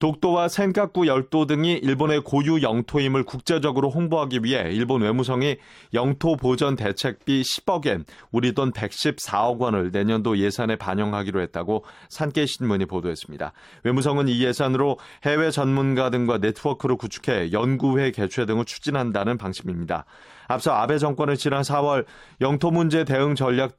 독도와 센카쿠 열도 등이 일본의 고유 영토임을 국제적으로 홍보하기 위해 일본 외무성이 영토 보전 대책비 10억엔, 우리 돈 114억 원을 내년도 예산에 반영하기로 했다고 산케 신문이 보도했습니다. 외무성은 이 예산으로 해외 전문가 등과 네트워크를 구축해 연구회 개최 등을 추진한다는 방침입니다. 앞서 아베 정권은 지난 4월 영토 문제 대응 전략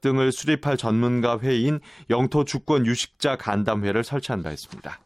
등을 수립할 전문가 회의인 영토 주권 유식자 간담회를 설치한다 했습니다.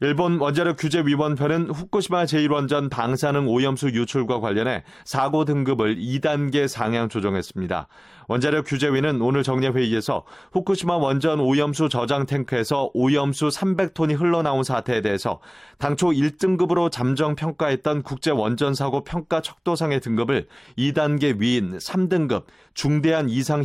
일본 원자력 규제 위원회는 후쿠시마 제1원전 방사능 오염수 유출과 관련해 사고 등급을 2단계 상향 조정했습니다. 원자력 규제위는 오늘 정례 회의에서 후쿠시마 원전 오염수 저장 탱크에서 오염수 300톤이 흘러나온 사태에 대해서 당초 1등급으로 잠정 평가했던 국제 원전 사고 평가 척도상의 등급을 2단계 위인 3등급 중대한 이상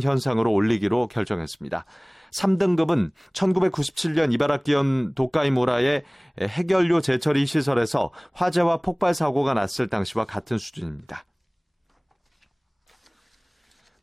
현상으로 올리기로 결정했습니다. 3등급은 1997년 이바라키현 도카이모라의 해결료 재처리 시설에서 화재와 폭발 사고가 났을 당시와 같은 수준입니다.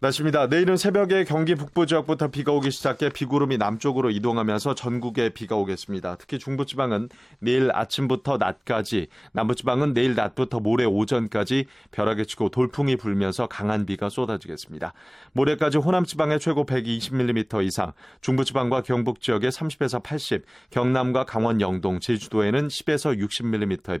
날씨입니다. 내일은 새벽에 경기 북부 지역부터 비가 오기 시작해 비구름이 남쪽으로 이동하면서 전국에 비가 오겠습니다. 특히 중부지방은 내일 아침부터 낮까지, 남부지방은 내일 낮부터 모레 오전까지 벼락이 치고 돌풍이 불면서 강한 비가 쏟아지겠습니다. 모레까지 호남지방에 최고 120mm 이상, 중부지방과 경북 지역에 30에서 80, 경남과 강원 영동, 제주도에는 10에서 60mm의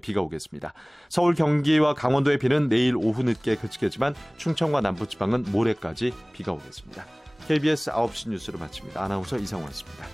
비가 오겠습니다. 서울 경기와 강원도의 비는 내일 오후 늦게 그치겠지만 충청과 남부지방은 모레까지 까지 비가 오겠습니다. KBS 9시 뉴스를 마칩니다. 아나운서 이상원입니다.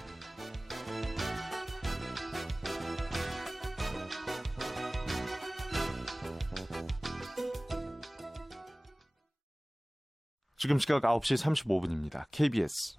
지금 시각 9시 35분입니다. KBS.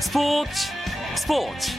스포츠 스포츠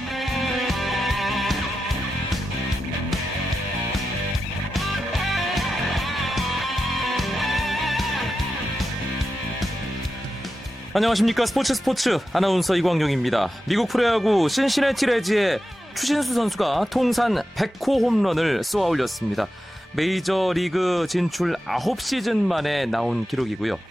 안녕하십니까 스포츠 스포츠 아나운서 이광용입니다. 미국 프로야구 신시내티 레즈의 추신수 선수가 통산 100호 홈런을 쏘아 올렸습니다. 메이저리그 진출 9시즌 만에 나온 기록이고요.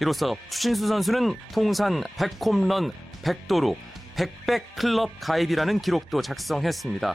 이로써 추신수 선수는 통산 100홈런 100도루 100백 클럽 가입이라는 기록도 작성했습니다.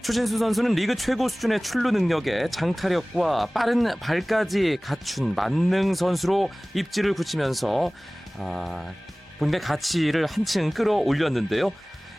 추신수 선수는 리그 최고 수준의 출루 능력에 장타력과 빠른 발까지 갖춘 만능 선수로 입지를 굳히면서 아, 본인의 가치를 한층 끌어올렸는데요.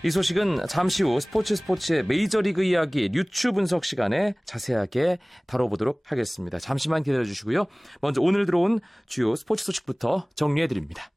이 소식은 잠시 후 스포츠 스포츠의 메이저리그 이야기 뉴추 분석 시간에 자세하게 다뤄보도록 하겠습니다. 잠시만 기다려 주시고요. 먼저 오늘 들어온 주요 스포츠 소식부터 정리해 드립니다.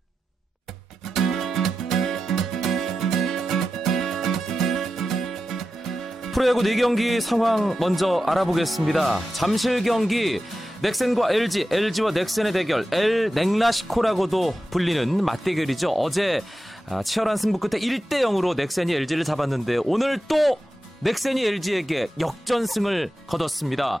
프로야구 4경기 상황 먼저 알아보겠습니다. 잠실 경기 넥센과 LG, LG와 넥센의 대결, 엘 넥라시코라고도 불리는 맞대결이죠. 어제 아, 치열한 승부 끝에 1대 0으로 넥센이 LG를 잡았는데 오늘 또 넥센이 LG에게 역전승을 거뒀습니다.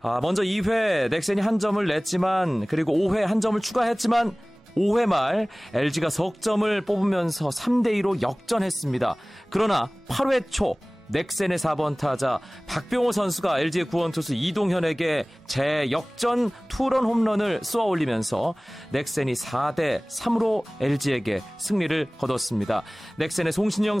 아, 먼저 2회 넥센이 한 점을 냈지만 그리고 5회 한 점을 추가했지만 5회 말 LG가 석점을 뽑으면서 3대 2로 역전했습니다. 그러나 8회 초 넥센의 4번 타자 박병호 선수가 LG의 구원 투수 이동현에게 재역전 투런 홈런을 쏘아 올리면서 넥센이 4대 3으로 LG에게 승리를 거뒀습니다. 넥센의 송신영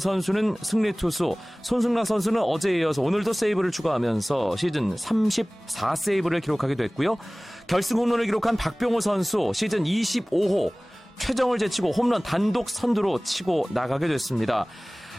선수는 승리 투수, 손승락 선수는 어제에 이어서 오늘도 세이브를 추가하면서 시즌 34세이브를 기록하게 됐고요. 결승 홈런을 기록한 박병호 선수 시즌 25호 최정을 제치고 홈런 단독 선두로 치고 나가게 됐습니다.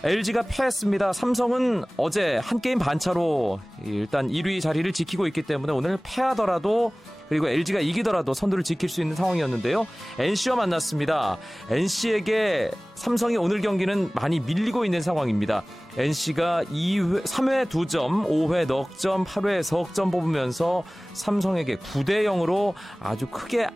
LG가 패했습니다. 삼성은 어제 한 게임 반차로 일단 1위 자리를 지키고 있기 때문에 오늘 패하더라도 그리고 LG가 이기더라도 선두를 지킬 수 있는 상황이었는데요. NC와 만났습니다. NC에게 삼성이 오늘 경기는 많이 밀리고 있는 상황입니다. NC가 2회, 3회 2점, 5회 넉 점, 8회 석점 뽑으면서 삼성에게 9대 0으로 아주 크게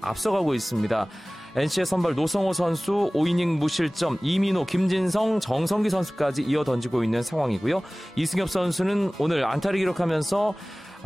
앞서가고 있습니다. NC의 선발 노성호 선수 5이닝 무실점, 이민호, 김진성, 정성기 선수까지 이어 던지고 있는 상황이고요. 이승엽 선수는 오늘 안타를 기록하면서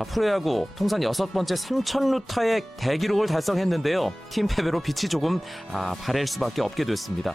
프로야구 통산 여섯 번째 3천 루타의 대기록을 달성했는데요. 팀 패배로 빛이 조금 아, 바랄 수밖에 없게 됐습니다.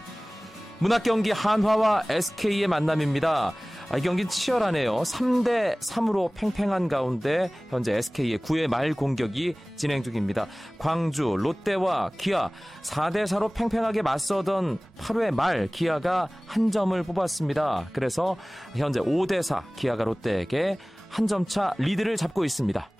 문학 경기 한화와 SK의 만남입니다. 이 경기는 치열하네요. 3대 3으로 팽팽한 가운데 현재 SK의 9회 말 공격이 진행 중입니다. 광주, 롯데와 기아 4대 4로 팽팽하게 맞서던 8회 말 기아가 한 점을 뽑았습니다. 그래서 현재 5대 4 기아가 롯데에게 한 점 차 리드를 잡고 있습니다.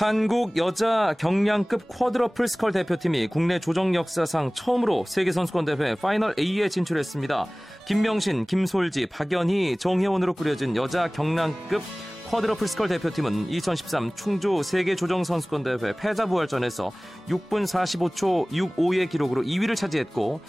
한국 여자 경량급 쿼드러플 스컬 대표팀이 국내 조정 역사상 처음으로 세계선수권 대회 파이널 A에 진출했습니다. 김명신, 김솔지, 박연희, 정혜원으로 꾸려진 여자 경량급 쿼드러플 스컬 대표팀은 2013 충주 세계 조정 선수권 대회 패자 부활전에서 6분 45초 65의 기록으로 2위를 차지했고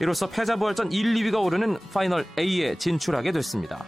이로써 패자 부활전 1, 2위가 오르는 파이널 A에 진출하게 됐습니다.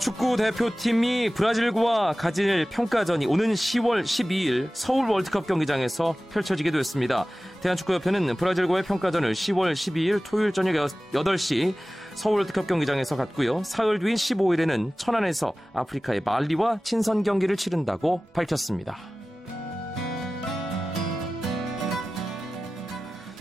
축구 대표팀이 브라질과 가질 평가전이 오는 10월 12일 서울 월드컵 경기장에서 펼쳐지게 됐습니다. 대한축구협회는 브라질과의 평가전을 10월 12일 토요일 저녁 8시 서울 월드컵 경기장에서 갖고요. 사흘 뒤인 15일에는 천안에서 아프리카의 말리와 친선 경기를 치른다고 밝혔습니다.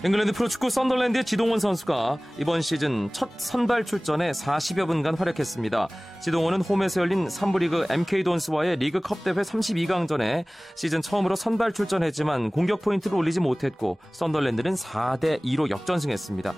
잉글랜드 프로축구 썬더랜드의 지동원 선수가 이번 시즌 첫 선발 출전에 40여 분간 활약했습니다. 지동원은 홈에서 열린 3부 리그 MK돈스와의 리그컵 대회 32강전에 시즌 처음으로 선발 출전했지만 공격 포인트를 올리지 못했고 썬더랜드는 4대 2로 역전승했습니다.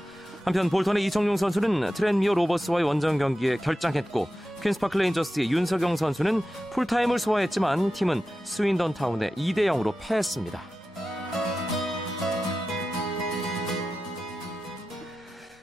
한편 볼턴의 이청용 선수는 트랜미어 로버스와의 원정 경기에 결장했고 퀸스파크 레인저스의 윤석영 선수는 풀타임을 소화했지만 팀은 스윈던 타운에 2대 0으로 패했습니다.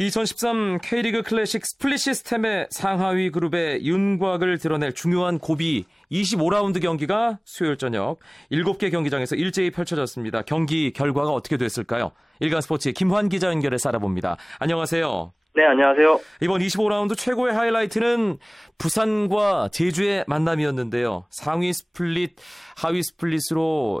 2013 K리그 클래식 스플릿 시스템의 상하위 그룹의 윤곽을 드러낼 중요한 고비 25라운드 경기가 수요일 저녁 7개 경기장에서 일제히 펼쳐졌습니다. 경기 결과가 어떻게 됐을까요? 일간 스포츠의 김환 기자 연결해서 알아봅니다. 안녕하세요. 네, 안녕하세요. 이번 25라운드 최고의 하이라이트는 부산과 제주의 만남이었는데요. 상위 스플릿, 하위 스플릿으로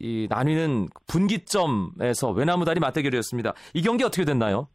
이 나뉘는 분기점에서 외나무다리 맞대결이었습니다. 이 경기 어떻게 됐나요?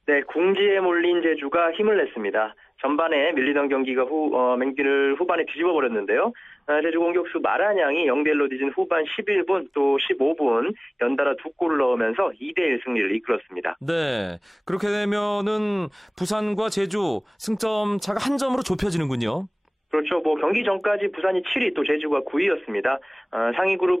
네, 궁지에 몰린 제주가 힘을 냈습니다. 전반에 밀리던 경기가 후, 어, 맹기를 후반에 뒤집어 버렸는데요. 아, 제주 공격수 마란양이 0대1로 뒤진 후반 11분 또 15분 연달아 두 골을 넣으면서 2대1 승리를 이끌었습니다. 네. 그렇게 되면은 부산과 제주 승점 차가 한 점으로 좁혀지는군요. 그렇죠. 뭐 경기 전까지 부산이 7위 또 제주가 9위였습니다. 어, 상위 그룹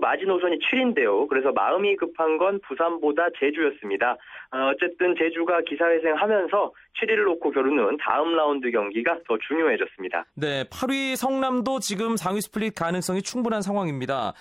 마지노선이 7위인데요. 그래서 마음이 급한 건 부산보다 제주였습니다. 어쨌든 제주가 기사회생하면서 7위를 놓고 겨루는 다음 라운드 경기가 더 중요해졌습니다. 네, 8위 성남도 지금 상위 스플릿 가능성이 충분한 상황입니다.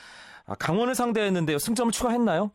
아, 강원을 상대했는데요. 승점을 추가했나요?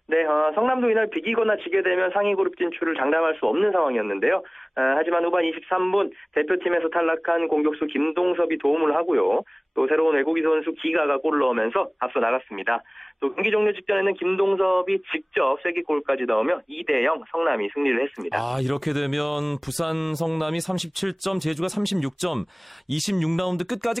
네, 어, 성남도 이날 비기거나 지게 되면 상위 그룹 진출을 장담할 수 없는 상황이었는데요. 어, 하지만 후반 23분 대표팀에서 탈락한 공격수 김동섭이 도움을 하고요. 또 새로운 외국인 선수 기가가 골을 넣으면서 앞서 나갔습니다. 또 경기 종료 직전에는 김동섭이 직접 쐐기골까지 넣으며 2대 0 성남이 승리를 했습니다. 아, 이렇게 되면 부산 성남이 37점, 제주가 36점, 26라운드 끝까지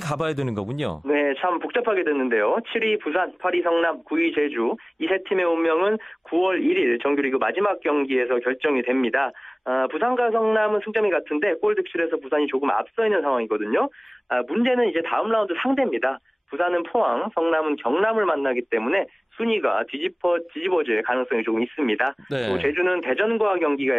가봐야 되는 거군요. 네, 참 복잡하게 됐는데요. 7위 부산, 8위 성남, 9위 제주 이 세 팀의 운명은 9월 1일 정규리그 마지막 경기에서 결정이 됩니다. 아, 부산과 성남은 승점이 같은데 골 득실에서 부산이 조금 앞서 있는 상황이거든요. 아, 문제는 이제 다음 라운드 상대입니다. 부산은 포항, 성남은 경남을 만나기 때문에 순위가 뒤집어 뒤집어질 가능성이 조금 있습니다. 네. 또 제주는 대전과 경기가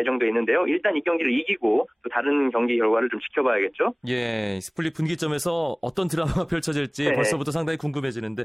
예정돼 있는데요. 일단 이 경기를 이기고 또 다른 경기 결과를 좀 지켜봐야겠죠. 예, 스플릿 분기점에서 어떤 드라마가 펼쳐질지 네. 벌써부터 상당히 궁금해지는데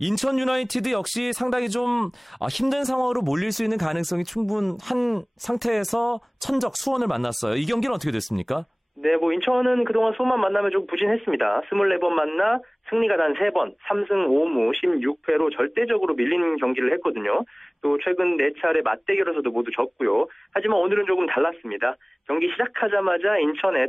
인천 유나이티드 역시 상당히 좀 아, 힘든 상황으로 몰릴 수 있는 가능성이 충분한 상태에서 천적 수원을 만났어요. 이 경기는 어떻게 됐습니까? 네, 뭐 인천은 그동안 수만 만나면 좀 부진했습니다. 24번 만나 승리가 단 3번, 3승 5무 16패로 절대적으로 밀리는 경기를 했거든요. 또 최근 4차례 맞대결에서도 모두 졌고요. 하지만 오늘은 조금 달랐습니다. 경기 시작하자마자 인천의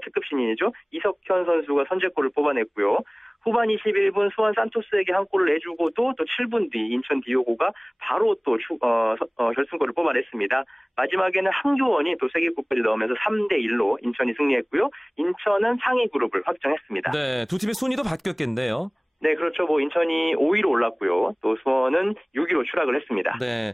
특급 신인이죠. 이석현 선수가 선제골을 뽑아냈고요. 후반 21분 수원 산토스에게 한 골을 내주고도 또 7분 뒤 인천 디오고가 바로 또 추- 어, 서- 어, 결승골을 뽑아냈습니다. 마지막에는 한교원이 또 쐐기골까지 넣으면서 3대 1로 인천이 승리했고요. 인천은 상위 그룹을 확정했습니다. 네, 두 팀의 순위도 바뀌었겠네요. 네, 그렇죠. 뭐 인천이 5위로 올랐고요. 또 수원은 6위로 추락을 했습니다. 네,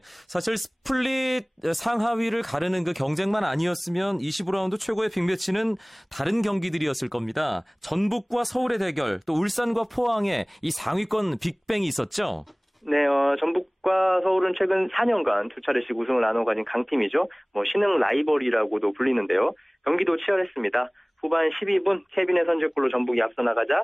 사실 스플릿 상하위를 가르는 그 경쟁만 아니었으면 25라운드 최고의 빅매치는 다른 경기들이었을 겁니다. 전북과 서울의 대결, 또 울산과 포항의 이 상위권 빅뱅이 있었죠. 네, 어, 전북과 서울은 최근 4년간 두 차례씩 우승을 나눠 가진 강팀이죠. 뭐 신흥 라이벌이라고도 불리는데요. 경기도 치열했습니다. 후반 12분 케빈의 선제골로 전북이 앞서 나가자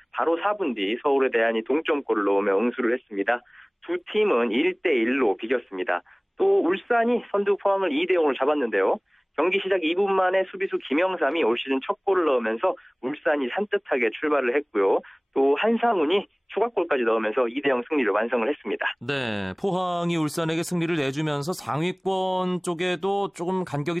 바로 4분 뒤 서울의 대안이 동점골을 넣으며 응수를 했습니다. 두 팀은 1대 1로 비겼습니다. 또 울산이 선두 포항을 2대 0으로 잡았는데요. 경기 시작 2분 만에 수비수 김영삼이 올 시즌 첫 골을 넣으면서 울산이 산뜻하게 출발을 했고요. 또 한상훈이 추가골까지 넣으면서 2대0 승리를 완성을 했습니다. 네, 포항이 울산에게 승리를 내주면서 상위권 쪽에도 조금 간격이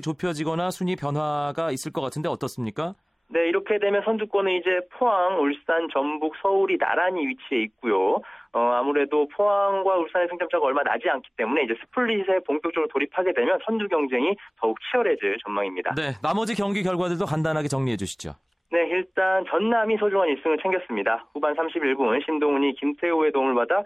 좁혀지거나 순위 변화가 있을 것 같은데 어떻습니까? 네, 이렇게 되면 선두권은 이제 포항, 울산, 전북, 서울이 나란히 위치해 있고요. 어, 아무래도 포항과 울산의 승점차가 얼마 나지 않기 때문에 이제 스플릿에 본격적으로 돌입하게 되면 선두 경쟁이 더욱 치열해질 전망입니다. 네, 나머지 경기 결과들도 간단하게 정리해 주시죠. 네, 일단 전남이 소중한 1승을 챙겼습니다. 후반 31분 신동훈이 김태호의 도움을 받아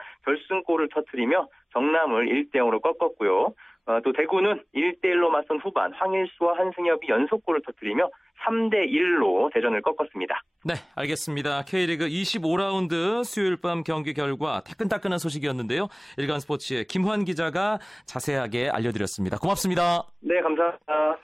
결승골을 터뜨리며 정남을 1대 0으로 꺾었고요. 어, 또 대구는 1대 1로 맞선 후반 황일수와 한승엽이 연속골을 터뜨리며 3대 1로 대전을 꺾었습니다. 네, 알겠습니다. K리그 25라운드 수요일 밤 경기 결과 따끈따끈한 소식이었는데요. 일간 스포츠의 김환 기자가 자세하게 알려드렸습니다. 고맙습니다. 네, 감사합니다.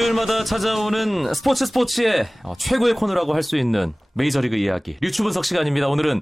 수요일마다 찾아오는 스포츠 스포츠의 어, 최고의 코너라고 할 수 있는 메이저리그 이야기 류추 분석 시간입니다. 오늘은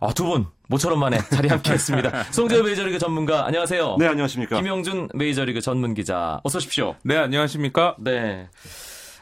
어, 두분 모처럼 만에 자리 함께했습니다. 송재호 메이저리그 전문가 안녕하세요. 네, 안녕하십니까. 김영준 메이저리그 전문 기자 어서 오십시오. 네, 안녕하십니까. 네.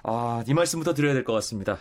아, 이 말씀부터 드려야 될 것 같습니다.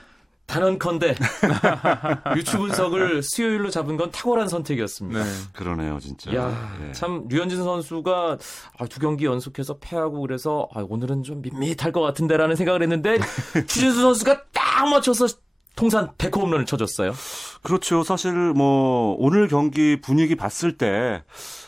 단언컨대 유추 분석을 수요일로 잡은 건 탁월한 선택이었습니다. 그러네요, 진짜. 야, 네. 참 류현진 선수가 아, 두 경기 연속해서 패하고 그래서 아, 오늘은 좀 밋밋할 것 같은데라는 생각을 했는데 추신수 선수가 딱 맞춰서 통산 100호 홈런을 쳐줬어요. 그렇죠. 사실 뭐 오늘 경기 분위기 봤을 때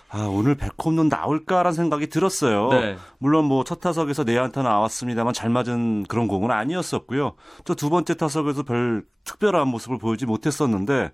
아, 오늘 백홈런 나올까라는 생각이 들었어요. 네. 물론 뭐 첫 타석에서 내안타 나왔습니다만 잘 맞은 그런 공은 아니었었고요. 또 두 번째 타석에서 별 특별한 모습을 보이지 못했었는데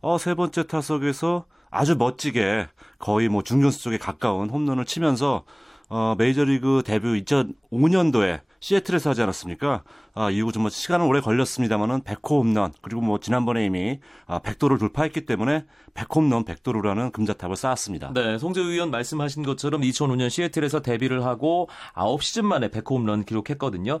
어, 세 번째 타석에서 아주 멋지게 거의 뭐 중견수 쪽에 가까운 홈런을 치면서 어, 메이저리그 데뷔 2005년도에 시애틀에서 하지 않았습니까? 아, 이후 좀 시간은 오래 걸렸습니다만은 100호 홈런 그리고 뭐 지난번에 이미 아, 100도를 돌파했기 때문에 100홈런 100도루라는 금자탑을 쌓았습니다. 네, 송재 의원 말씀하신 것처럼 2005년 시애틀에서 데뷔를 하고 9시즌 만에 100호 홈런 기록했거든요.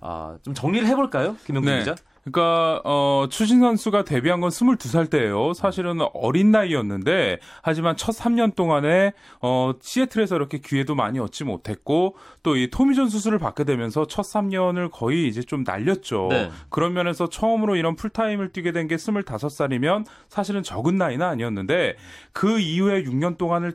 아, 좀 정리를 해볼까요? 김영준 네. 기자? 그러니까 어, 추신 선수가 데뷔한 건 22살 때예요. 사실은 어린 나이였는데 하지만 첫 3년 동안에 어, 시애틀에서 이렇게 기회도 많이 얻지 못했고 또 이 토미존 수술을 받게 되면서 첫 3년을 거의 이제 좀 날렸죠. 네. 그런 면에서 처음으로 이런 풀타임을 뛰게 된 게 25살이면 사실은 적은 나이는 아니었는데 그 이후에 6년 동안을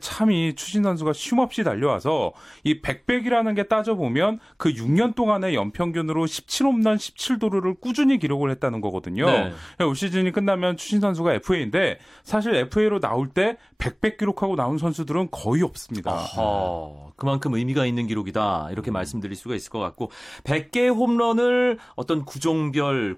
참이 추신 선수가 쉼없이 달려와서 이 백백이라는 게 따져보면 그 6년 동안의 연평균으로 17홈런 17도루를 꾸준히 기록 을 했다는 거거든요. 네. 올 시즌이 끝나면 추신 선수가 FA인데 사실 FA로 나올 때 백백 기록하고 나온 선수들은 거의 없습니다. 어, 그만큼 의미가 있는 기록이다. 이렇게 말씀드릴 수가 있을 것 같고 100개의 홈런을 어떤 구종별,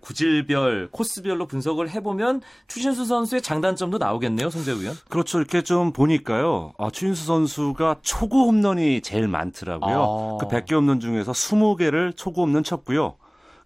구질별, 코스별로 분석을 해보면 추신수 선수의 장단점도 나오겠네요, 송재 의원. 그렇죠. 이렇게 좀 보니까요. 아, 추인수 선수가 초구 홈런이 제일 많더라고요. 아. 그 100개 홈런 중에서 20개를 초구 홈런 쳤고요.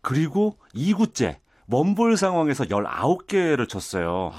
그리고 2구째 원볼 상황에서 19개를 쳤어요.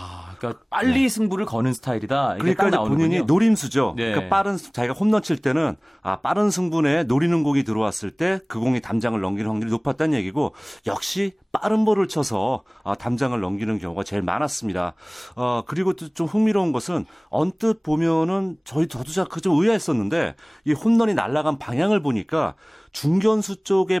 그러니까 빨리 승부를 거는 스타일이다. 그러니까. 본인이 노림수죠. 네. 그러니까 빠른 수- 자기가 홈런 칠 때는 아 빠른 승분에 노리는 공이 들어왔을 때 그 공이 담장을 넘기는 확률이 높았다는 얘기고 역시 빠른 볼을 쳐서 아, 담장을 넘기는 경우가 제일 많았습니다. 어, 그리고 또 좀 흥미로운 것은 언뜻 보면은 저희 저도 좀 의아했었는데 이 홈런이 날아간 방향을 보니까 중견수 쪽의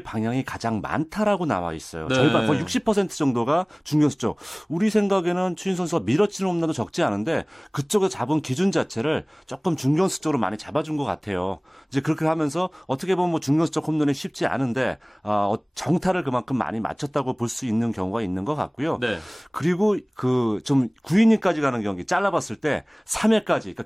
방향이 가장 많다라고 나와 있어요. 네. 절반 거의 60% 정도가 중견수 쪽. 우리 생각에는 추인 선수가 밀어치는 홈런도 적지 않은데 그쪽에 잡은 기준 자체를 조금 중견수 쪽으로 많이 잡아준 것 같아요. 이제 그렇게 하면서 어떻게 보면 뭐 중견수 쪽 홈런이 쉽지 않은데 아, 어, 정타를 그만큼 많이 맞췄다고 볼 수 있는 경우가 있는 것 같고요. 네. 그리고 그 좀 9이닝까지 가는 경기 잘라봤을 때 3회까지 그러니까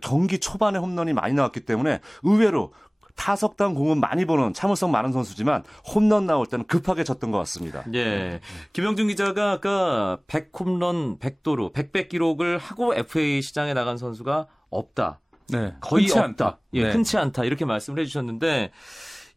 경기 초반에 홈런이 많이 나왔기 때문에 의외로 타석당 공은 많이 보는 참을성 많은 선수지만 홈런 나올 때는 급하게 쳤던 것 같습니다. 예. 김영준 기자가 아까 100홈런 100도루 100백 기록을 하고 FA 시장에 나간 선수가 없다. 네. 거의 흔치 없다. 않다. 예, 네. 흔치 않다. 이렇게 말씀을 해 주셨는데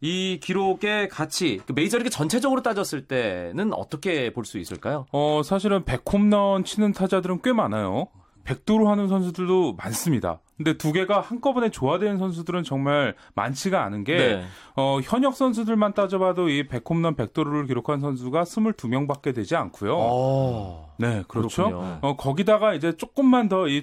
이 기록의 가치, 그 메이저리그 전체적으로 따졌을 때는 어떻게 볼 수 있을까요? 어, 사실은 100홈런 치는 타자들은 꽤 많아요. 100도로 하는 선수들도 많습니다. 근데 두 개가 한꺼번에 조화되는 선수들은 정말 많지가 않은 게, 네. 어, 현역 선수들만 따져봐도 이 100홈런 100도루를 기록한 선수가 22명밖에 되지 않고요. 네, 그렇죠. 어. 그렇군요. 어, 거기다가 이제 조금만 더 이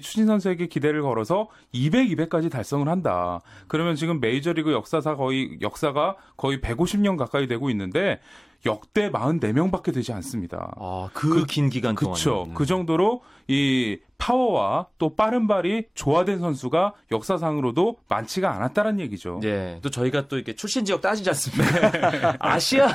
추진 선수에게 기대를 걸어서 200, 200까지 달성을 한다. 그러면 지금 메이저리그 역사사 거의 역사가 거의 150년 가까이 되고 있는데 역대 44명밖에 되지 않습니다. 아, 그 긴 기간 동안. 그렇죠. 그 정도로 이 파워와 또 빠른 발이 조화된 선수가 역사상으로도 많지가 않았다는 얘기죠. 예. 또 저희가 또 이렇게 출신 지역 따지지 않습니까? 아시아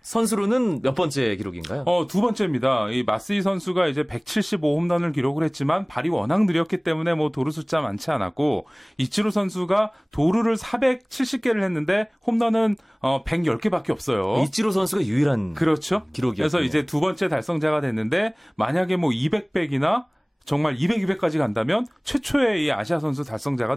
선수로는 몇 번째 기록인가요? 어, 두 번째입니다. 이 마스이 선수가 이제 175 홈런을 기록을 했지만 발이 워낙 느렸기 때문에 뭐 도루 숫자 많지 않았고 이치로 선수가 도루를 470개를 했는데 홈런은 어, 110개밖에 없어요. 이치로 선수가 유일한 그렇죠. 기록이었군요. 그래서 이제 두 번째 달성자가 됐는데 만약에 뭐 200백이나 정말 200, 200까지 간다면 최초의 이 아시아 선수 달성자가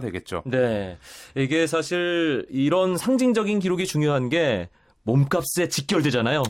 되겠죠. 네. 이게 사실 이런 상징적인 기록이 중요한 게 몸값에 직결되잖아요.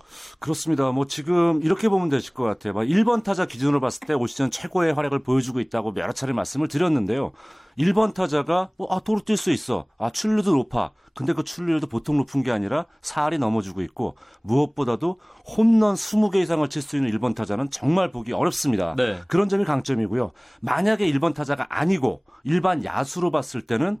그렇습니다. 뭐 지금 이렇게 보면 되실 것 같아요. 막 1번 타자 기준으로 봤을 때 올 시즌 최고의 활약을 보여주고 있다고 여러 차례 말씀을 드렸는데요. 1번 타자가 뭐, 아, 도로 뛸 수 있어. 아, 출루도 높아. 근데 그 출루율도 보통 높은 게 아니라 4할이 넘어주고 있고 무엇보다도 홈런 20개 이상을 칠 수 있는 1번 타자는 정말 보기 어렵습니다. 네. 그런 점이 강점이고요. 만약에 1번 타자가 아니고 일반 야수로 봤을 때는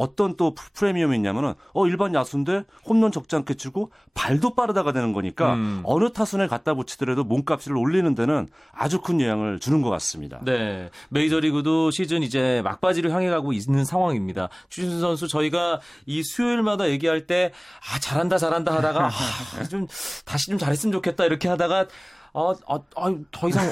어떤 또 프리미엄이 있냐면은 어 일반 야수인데 홈런 적지 않게 치고 발도 빠르다가 되는 거니까 음. 어느 타순에 갖다 붙이더라도 몸값을 올리는 데는 아주 큰 영향을 주는 것 같습니다. 네. 메이저리그도 시즌 이제 막바지를 향해 가고 있는 상황입니다. 추신수 선수 저희가 이 수요일마다 얘기할 때 아, 잘한다 잘한다 하다가 아, 좀 다시 좀 잘했으면 좋겠다 이렇게 하다가 어, 어, 어, 더 이상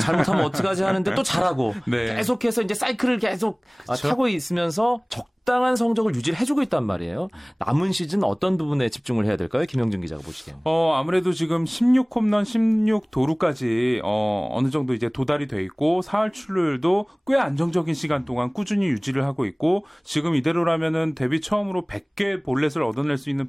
잘못하면 어떡하지 하는데 또 잘하고 네. 계속해서 이제 사이클을 계속 그렇죠? 타고 있으면서 적 적당한 성적을 유지를 해주고 있단 말이에요. 남은 시즌 어떤 부분에 집중을 해야 될까요? 김영준 기자가 보시기에. 어, 아무래도 지금 16홈런 16도루까지 어, 어느 정도 이제 도달이 돼 있고 사할 출루율도 꽤 안정적인 시간 동안 꾸준히 유지를 하고 있고 지금 이대로라면은 데뷔 처음으로 100개 볼넷을 얻어낼 수 있는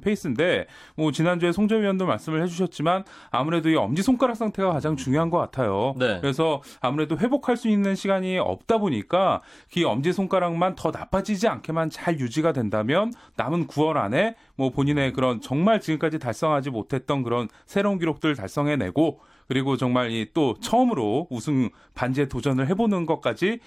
페이스인데 뭐 지난주에 송재 위원도 말씀을 해주셨지만 아무래도 이 엄지 손가락 상태가 가장 중요한 것 같아요. 네. 그래서 아무래도 회복할 수 있는 시간이 없다 보니까 이 엄지 손가락만 더 나빠지지 않게만 상태만 잘 유지가 된다면 남은 9월 안에 뭐 본인의 그런 정말 지금까지 달성하지 못했던 그런 새로운 기록들을 달성해내고 그리고 정말 이 또 처음으로 우승 반지에 도전을 해보는 것까지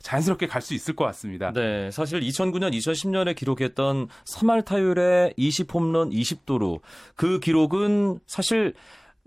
자연스럽게 갈 수 있을 것 같습니다. 네, 사실 2009년, 2010년에 기록했던 3할 타율의 20홈런 20도루 그 기록은 사실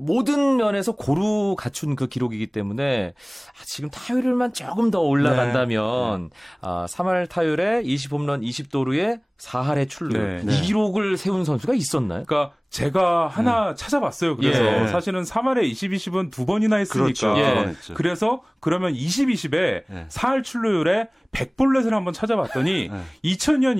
모든 면에서 고루 갖춘 그 기록이기 때문에 아, 지금 타율만 조금 더 올라간다면 네. 네. 아, 3할 타율에 20홈런 20도루에 4할의 출루 네. 이 기록을 세운 선수가 있었나요? 그러니까 제가 하나 네. 찾아봤어요. 그래서 예. 사실은 3할에 20, 20은 두 번이나 했으니까. 그렇죠. 예. 그래서 그러면 20, 20에 예. 4할 출루율에 100볼넷을 한번 찾아봤더니 예. 2000년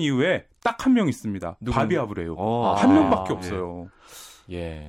이후에 딱 한 명 있습니다. 바비 아브레요. 어. 한 명밖에 아. 없어요. 예.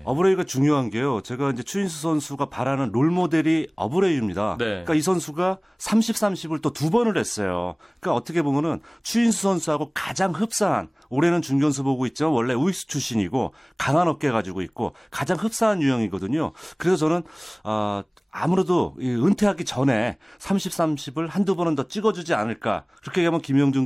어브레이가 중요한 게요. 제가 이제 추인수 선수가 바라는 롤 모델이 어브레이입니다. 네. 그러니까 이 선수가 30, 30을 또 두 번을 했어요. 그러니까 어떻게 보면은 추인수 선수하고 가장 흡사한 올해는 중견수 보고 있죠. 원래 우익수 출신이고 강한 어깨 가지고 있고 가장 흡사한 유형이거든요. 그래서 저는 어, 아무래도 은퇴하기 전에 30, 30을 한두 번은 더 찍어주지 않을까. 그렇게 얘기하면 김영준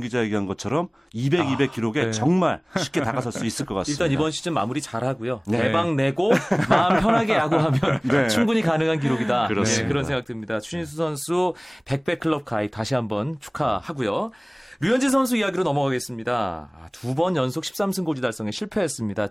기자 얘기한 것처럼 200, 아, 200 기록에 네. 정말 쉽게 다가설 수 있을 것 같습니다. 일단 이번 시즌 마무리 잘하고요. 네. 대박 내고 마음 편하게 야구하면 네. 충분히 가능한 기록이다. 네, 그런 생각 듭니다. 추신수 선수 100배 클럽 가입 다시 한번 축하하고요. 류현진 선수 이야기로 넘어가겠습니다. 아, 두번 연속 13승 고지 달성에 실패했습니다.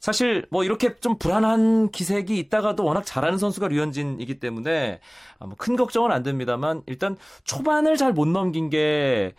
사실 뭐 이렇게 좀 불안한 기색이 있다가도 워낙 잘하는 선수가 류현진이기 때문에 아, 뭐큰 걱정은 안 됩니다만 일단 초반을 잘 못 넘긴 게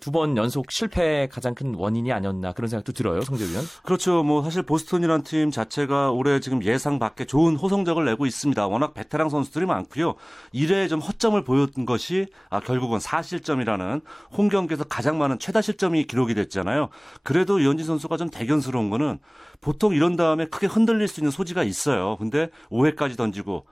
두번 연속 실패의 가장 큰 원인이 아니었나 그런 생각도 들어요, 성재 위원. 그렇죠. 뭐 사실 보스턴이라는 팀 자체가 올해 지금 예상 밖에 좋은 호성적을 내고 있습니다. 워낙 베테랑 선수들이 많고요. 1회에 좀 허점을 보였던 것이 아, 결국은 4실점이라는 홈 경기에서 가장 많은 최다 실점이 기록이 됐잖아요. 그래도 이현진 선수가 좀 대견스러운 거는 보통 이런 다음에 크게 흔들릴 수 있는 소지가 있어요. 근데 5회까지 던지고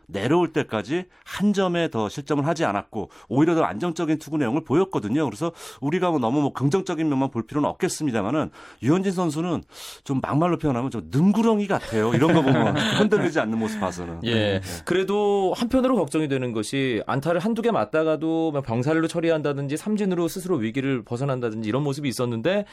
내려올 때까지 한 점에 더 실점을 하지 않았고 오히려 더 안정적인 투구 내용을 보였거든요. 그래서 우리가 뭐 너무 뭐 긍정적인 면만 볼 필요는 없겠습니다만은 유현진 선수는 좀 막말로 표현하면 좀 능구렁이 같아요. 이런 거 보면 흔들리지 않는 모습 봐서는. 예. 네. 그래도 한편으로 걱정이 되는 것이 안타를 한두 개 맞다가도 병살로 처리한다든지 삼진으로 스스로 위기를 벗어난다든지 이런 모습이 있었는데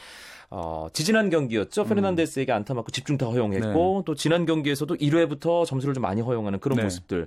어, 지지난 경기였죠. 음. 페르난데스에게 안타 맞고 집중타 허용했고 네. 또 지난 경기에서도 1회부터 점수를 좀 많이 허용하는 그런 네. 모습들.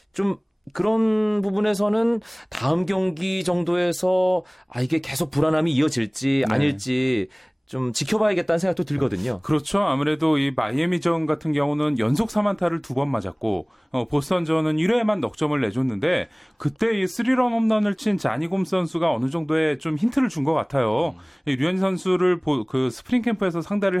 좀 그런 부분에서는 다음 경기 정도에서 아 이게 계속 불안함이 이어질지 네. 아닐지 좀 지켜봐야겠다는 생각도 들거든요. 그렇죠. 아무래도 이 마이애미전 같은 경우는 연속 3안타를 두 번 맞았고 어, 보스턴전은 1회에만 넉 점을 내줬는데 그때 이 스리런 홈런을 친 자니 곰스 선수가 어느 정도의 좀 힌트를 준 것 같아요. 음. 류현 선수를 보, 그 스프링 캠프에서 상대를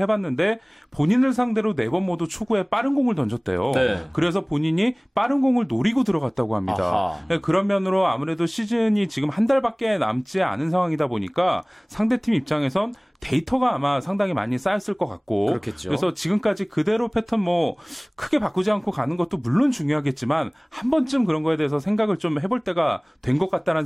해봤는데 본인을 상대로 네 번 모두 초구에 빠른 공을 던졌대요. 네. 그래서 본인이 빠른 공을 노리고 들어갔다고 합니다. 네, 그런 면으로 아무래도 시즌이 지금 한 달밖에 남지 않은 상황이다 보니까 상대팀 입장에선 데이터가 아마 상당히 많이 쌓였을 것 같고 그렇겠죠. 그래서 지금까지 그대로 패턴 뭐 크게 바꾸지 않고 가는 것도 물론 중요하겠지만 한 번쯤 그런 거에 대해서 생각을 좀 해볼 때가 된 것 같다는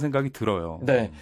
생각이 들어요. 네.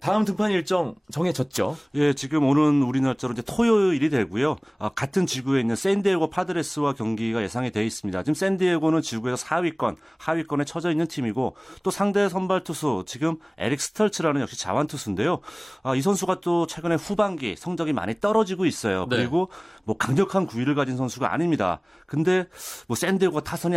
다음 등판 일정 정해졌죠? 예, 지금 오는 우리나라로 이제 토요일이 되고요. 아, 같은 지구에 있는 샌디에고 파드레스와 경기가 예상이 돼 있습니다. 지금 샌디에고는 지구에서 4위권, 하위권에 처져 있는 팀이고 또 상대 선발 투수 지금 에릭 스털츠라는 역시 자완 투수인데요. 아, 이 선수가 또 최근에 후반기 성적이 많이 떨어지고 있어요. 네. 그리고 뭐 강력한 구위를 가진 선수가 아닙니다. 근데 뭐 샌디에고가 타선이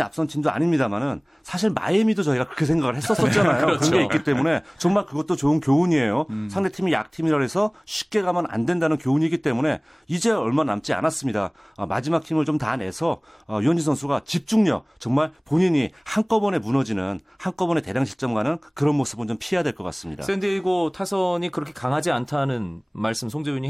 앞선 팀도 아닙니다만은 사실 마이애미도 저희가 그렇게 생각을 했었었잖아요. 그렇죠. 그런 게 있기 때문에 정말 그것도 좋은 교훈이에요. 거거든요. 음. 상대 팀이 약팀이라 해서 쉽게 가면 안 된다는 교훈이기 때문에 이제 얼마 남지 않았습니다. 어, 마지막 힘을 좀 다 내서 어, 유현진 선수가 집중력 정말 본인이 한꺼번에 무너지는 한꺼번에 대량 실점가는 그런 모습은 좀 피해야 될 것 같습니다. 샌디에이고 타선이 그렇게 강하지 않다는 말씀 송재윤이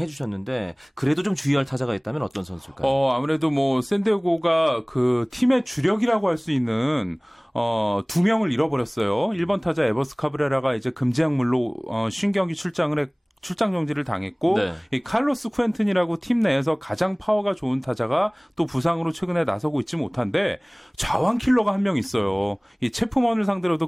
해주셨는데 그래도 좀 주의할 타자가 있다면 어떤 선수일까요? 어, 아무래도 뭐 샌디에고가 그 팀의 주력이라고 할 수 있는 어, 두 명을 잃어버렸어요. 1번 타자 에버스 카브레라가 이제 금지약물로 어, 신경기 출장을 했 출장 정지를 당했고 네. 이 칼로스 쿠엔튼이라고 팀 내에서 가장 파워가 좋은 타자가 또 부상으로 최근에 나서고 있지 못한데 좌완 킬러가 한 명 있어요. 이 체프먼을 상대로도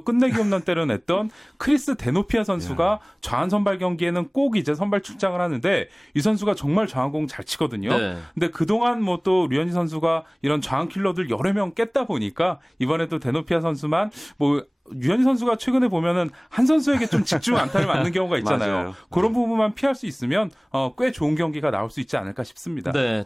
끝내기 홈런 때려냈던 크리스 데노피아 선수가 좌완 선발 경기에는 꼭 이제 선발 출장을 하는데 이 선수가 정말 좌완 공 잘 치거든요. 네. 근데 그동안 뭐 또 류현진 선수가 이런 좌완 킬러들 여러 명 겪다 보니까 이번에도 데노피아 선수만 뭐 류현진 선수가 최근에 보면은 한 선수에게 좀 집중 안타를 맞는 경우가 있잖아요. 그런 부분만 피할 수 있으면 어, 꽤 좋은 경기가 나올 수 있지 않을까 싶습니다. 네,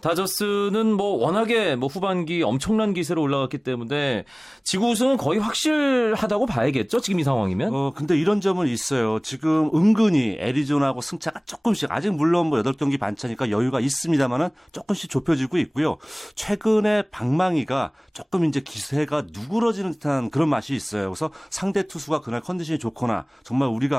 다저스는 뭐 워낙에 뭐 후반기 엄청난 기세로 올라갔기 때문에 지구 우승은 거의 확실하다고 봐야겠죠. 지금 이 상황이면. 어, 근데 이런 점은 있어요. 지금 은근히 애리조나하고 승차가 조금씩 아직 물론 뭐 8경기 반차니까 여유가 있습니다만은 조금씩 좁혀지고 있고요. 최근에 방망이가 조금 이제 기세가 누그러지는 듯한 그런 맛이 있어요. 그래서 상대 투수가 그날 컨디션이 좋거나 정말 우리가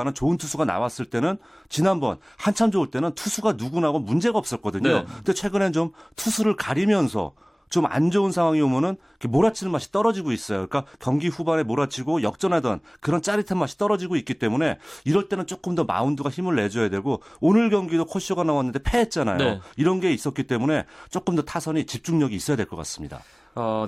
아는 좋은 투수가 나왔을 때는 지난번 한참 좋을 때는 투수가 누구나고 문제가 없었거든요. 네. 근데 최근엔 좀 투수를 가리면서 좀안 좋은 상황이 오면은 이렇게 몰아치는 맛이 떨어지고 있어요. 그러니까 경기 후반에 몰아치고 역전하던 그런 짜릿한 맛이 떨어지고 있기 때문에 이럴 때는 조금 더 마운드가 힘을 내줘야 되고 오늘 경기도 커쇼가 나왔는데 패했잖아요. 네. 이런 게 있었기 때문에 조금 더 타선이 집중력이 있어야 될 것 같습니다. 어,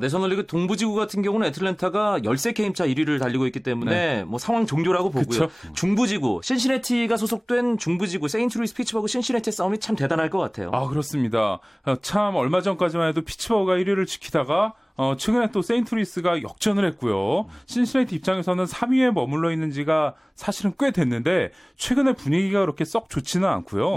내셔널리그 동부지구 같은 경우는 애틀랜타가 13게임 차 1위를 달리고 있기 때문에 네. 뭐 상황 종료라고 보고요. 그쵸. 중부지구 신시내티가 소속된 중부지구 세인트루이스 피츠버그 신시내티 싸움이 참 대단할 것 같아요. 아 그렇습니다. 어, 참 얼마 전까지만 해도 피츠버그가 1위를 지키다가 어, 최근에 또 세인트루이스가 역전을 했고요. 신시내티 입장에서는 3위에 머물러 있는 지가 사실은 꽤 됐는데 최근에 분위기가 그렇게 썩 좋지는 않고요.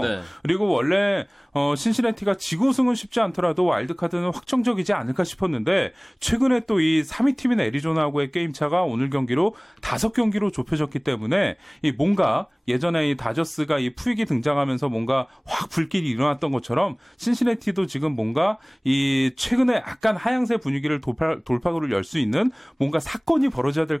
네. 그리고 원래 어, 신시내티가 지구 우승은 쉽지 않더라도 와일드카드는 확정적이지 않을까 싶었는데 최근에 또 이 3위 팀인 애리조나하고의 게임 차가 오늘 경기로 5경기로 좁혀졌기 때문에 이 뭔가 예전에 이 다저스가 이 푸익이 등장하면서 뭔가 확 불길이 일어났던 것처럼 신시내티도 지금 뭔가 이 최근에 약간 하향세 분위기를 돌파, 돌파구를 열 수 있는 뭔가 사건이 벌어져야 될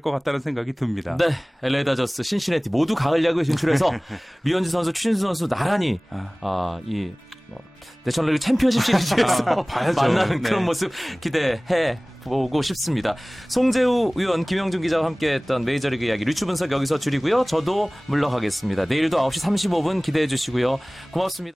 것 같다는 생각이 듭니다. 네, LA 다저스, 신시내티 모두 가을 야구에 진출해서 류현진 선수, 추신수 선수 나란히 아, 이 뭐, 내셔널리그 챔피언십 시리즈에서 아. 만나는 네. 그런 모습 기대해 보고 싶습니다. 송재우 의원, 김영준 기자와 함께했던 메이저리그 이야기 류추 분석 여기서 줄이고요. 저도 물러가겠습니다. 내일도 9시 35분 기대해 주시고요. 고맙습니다.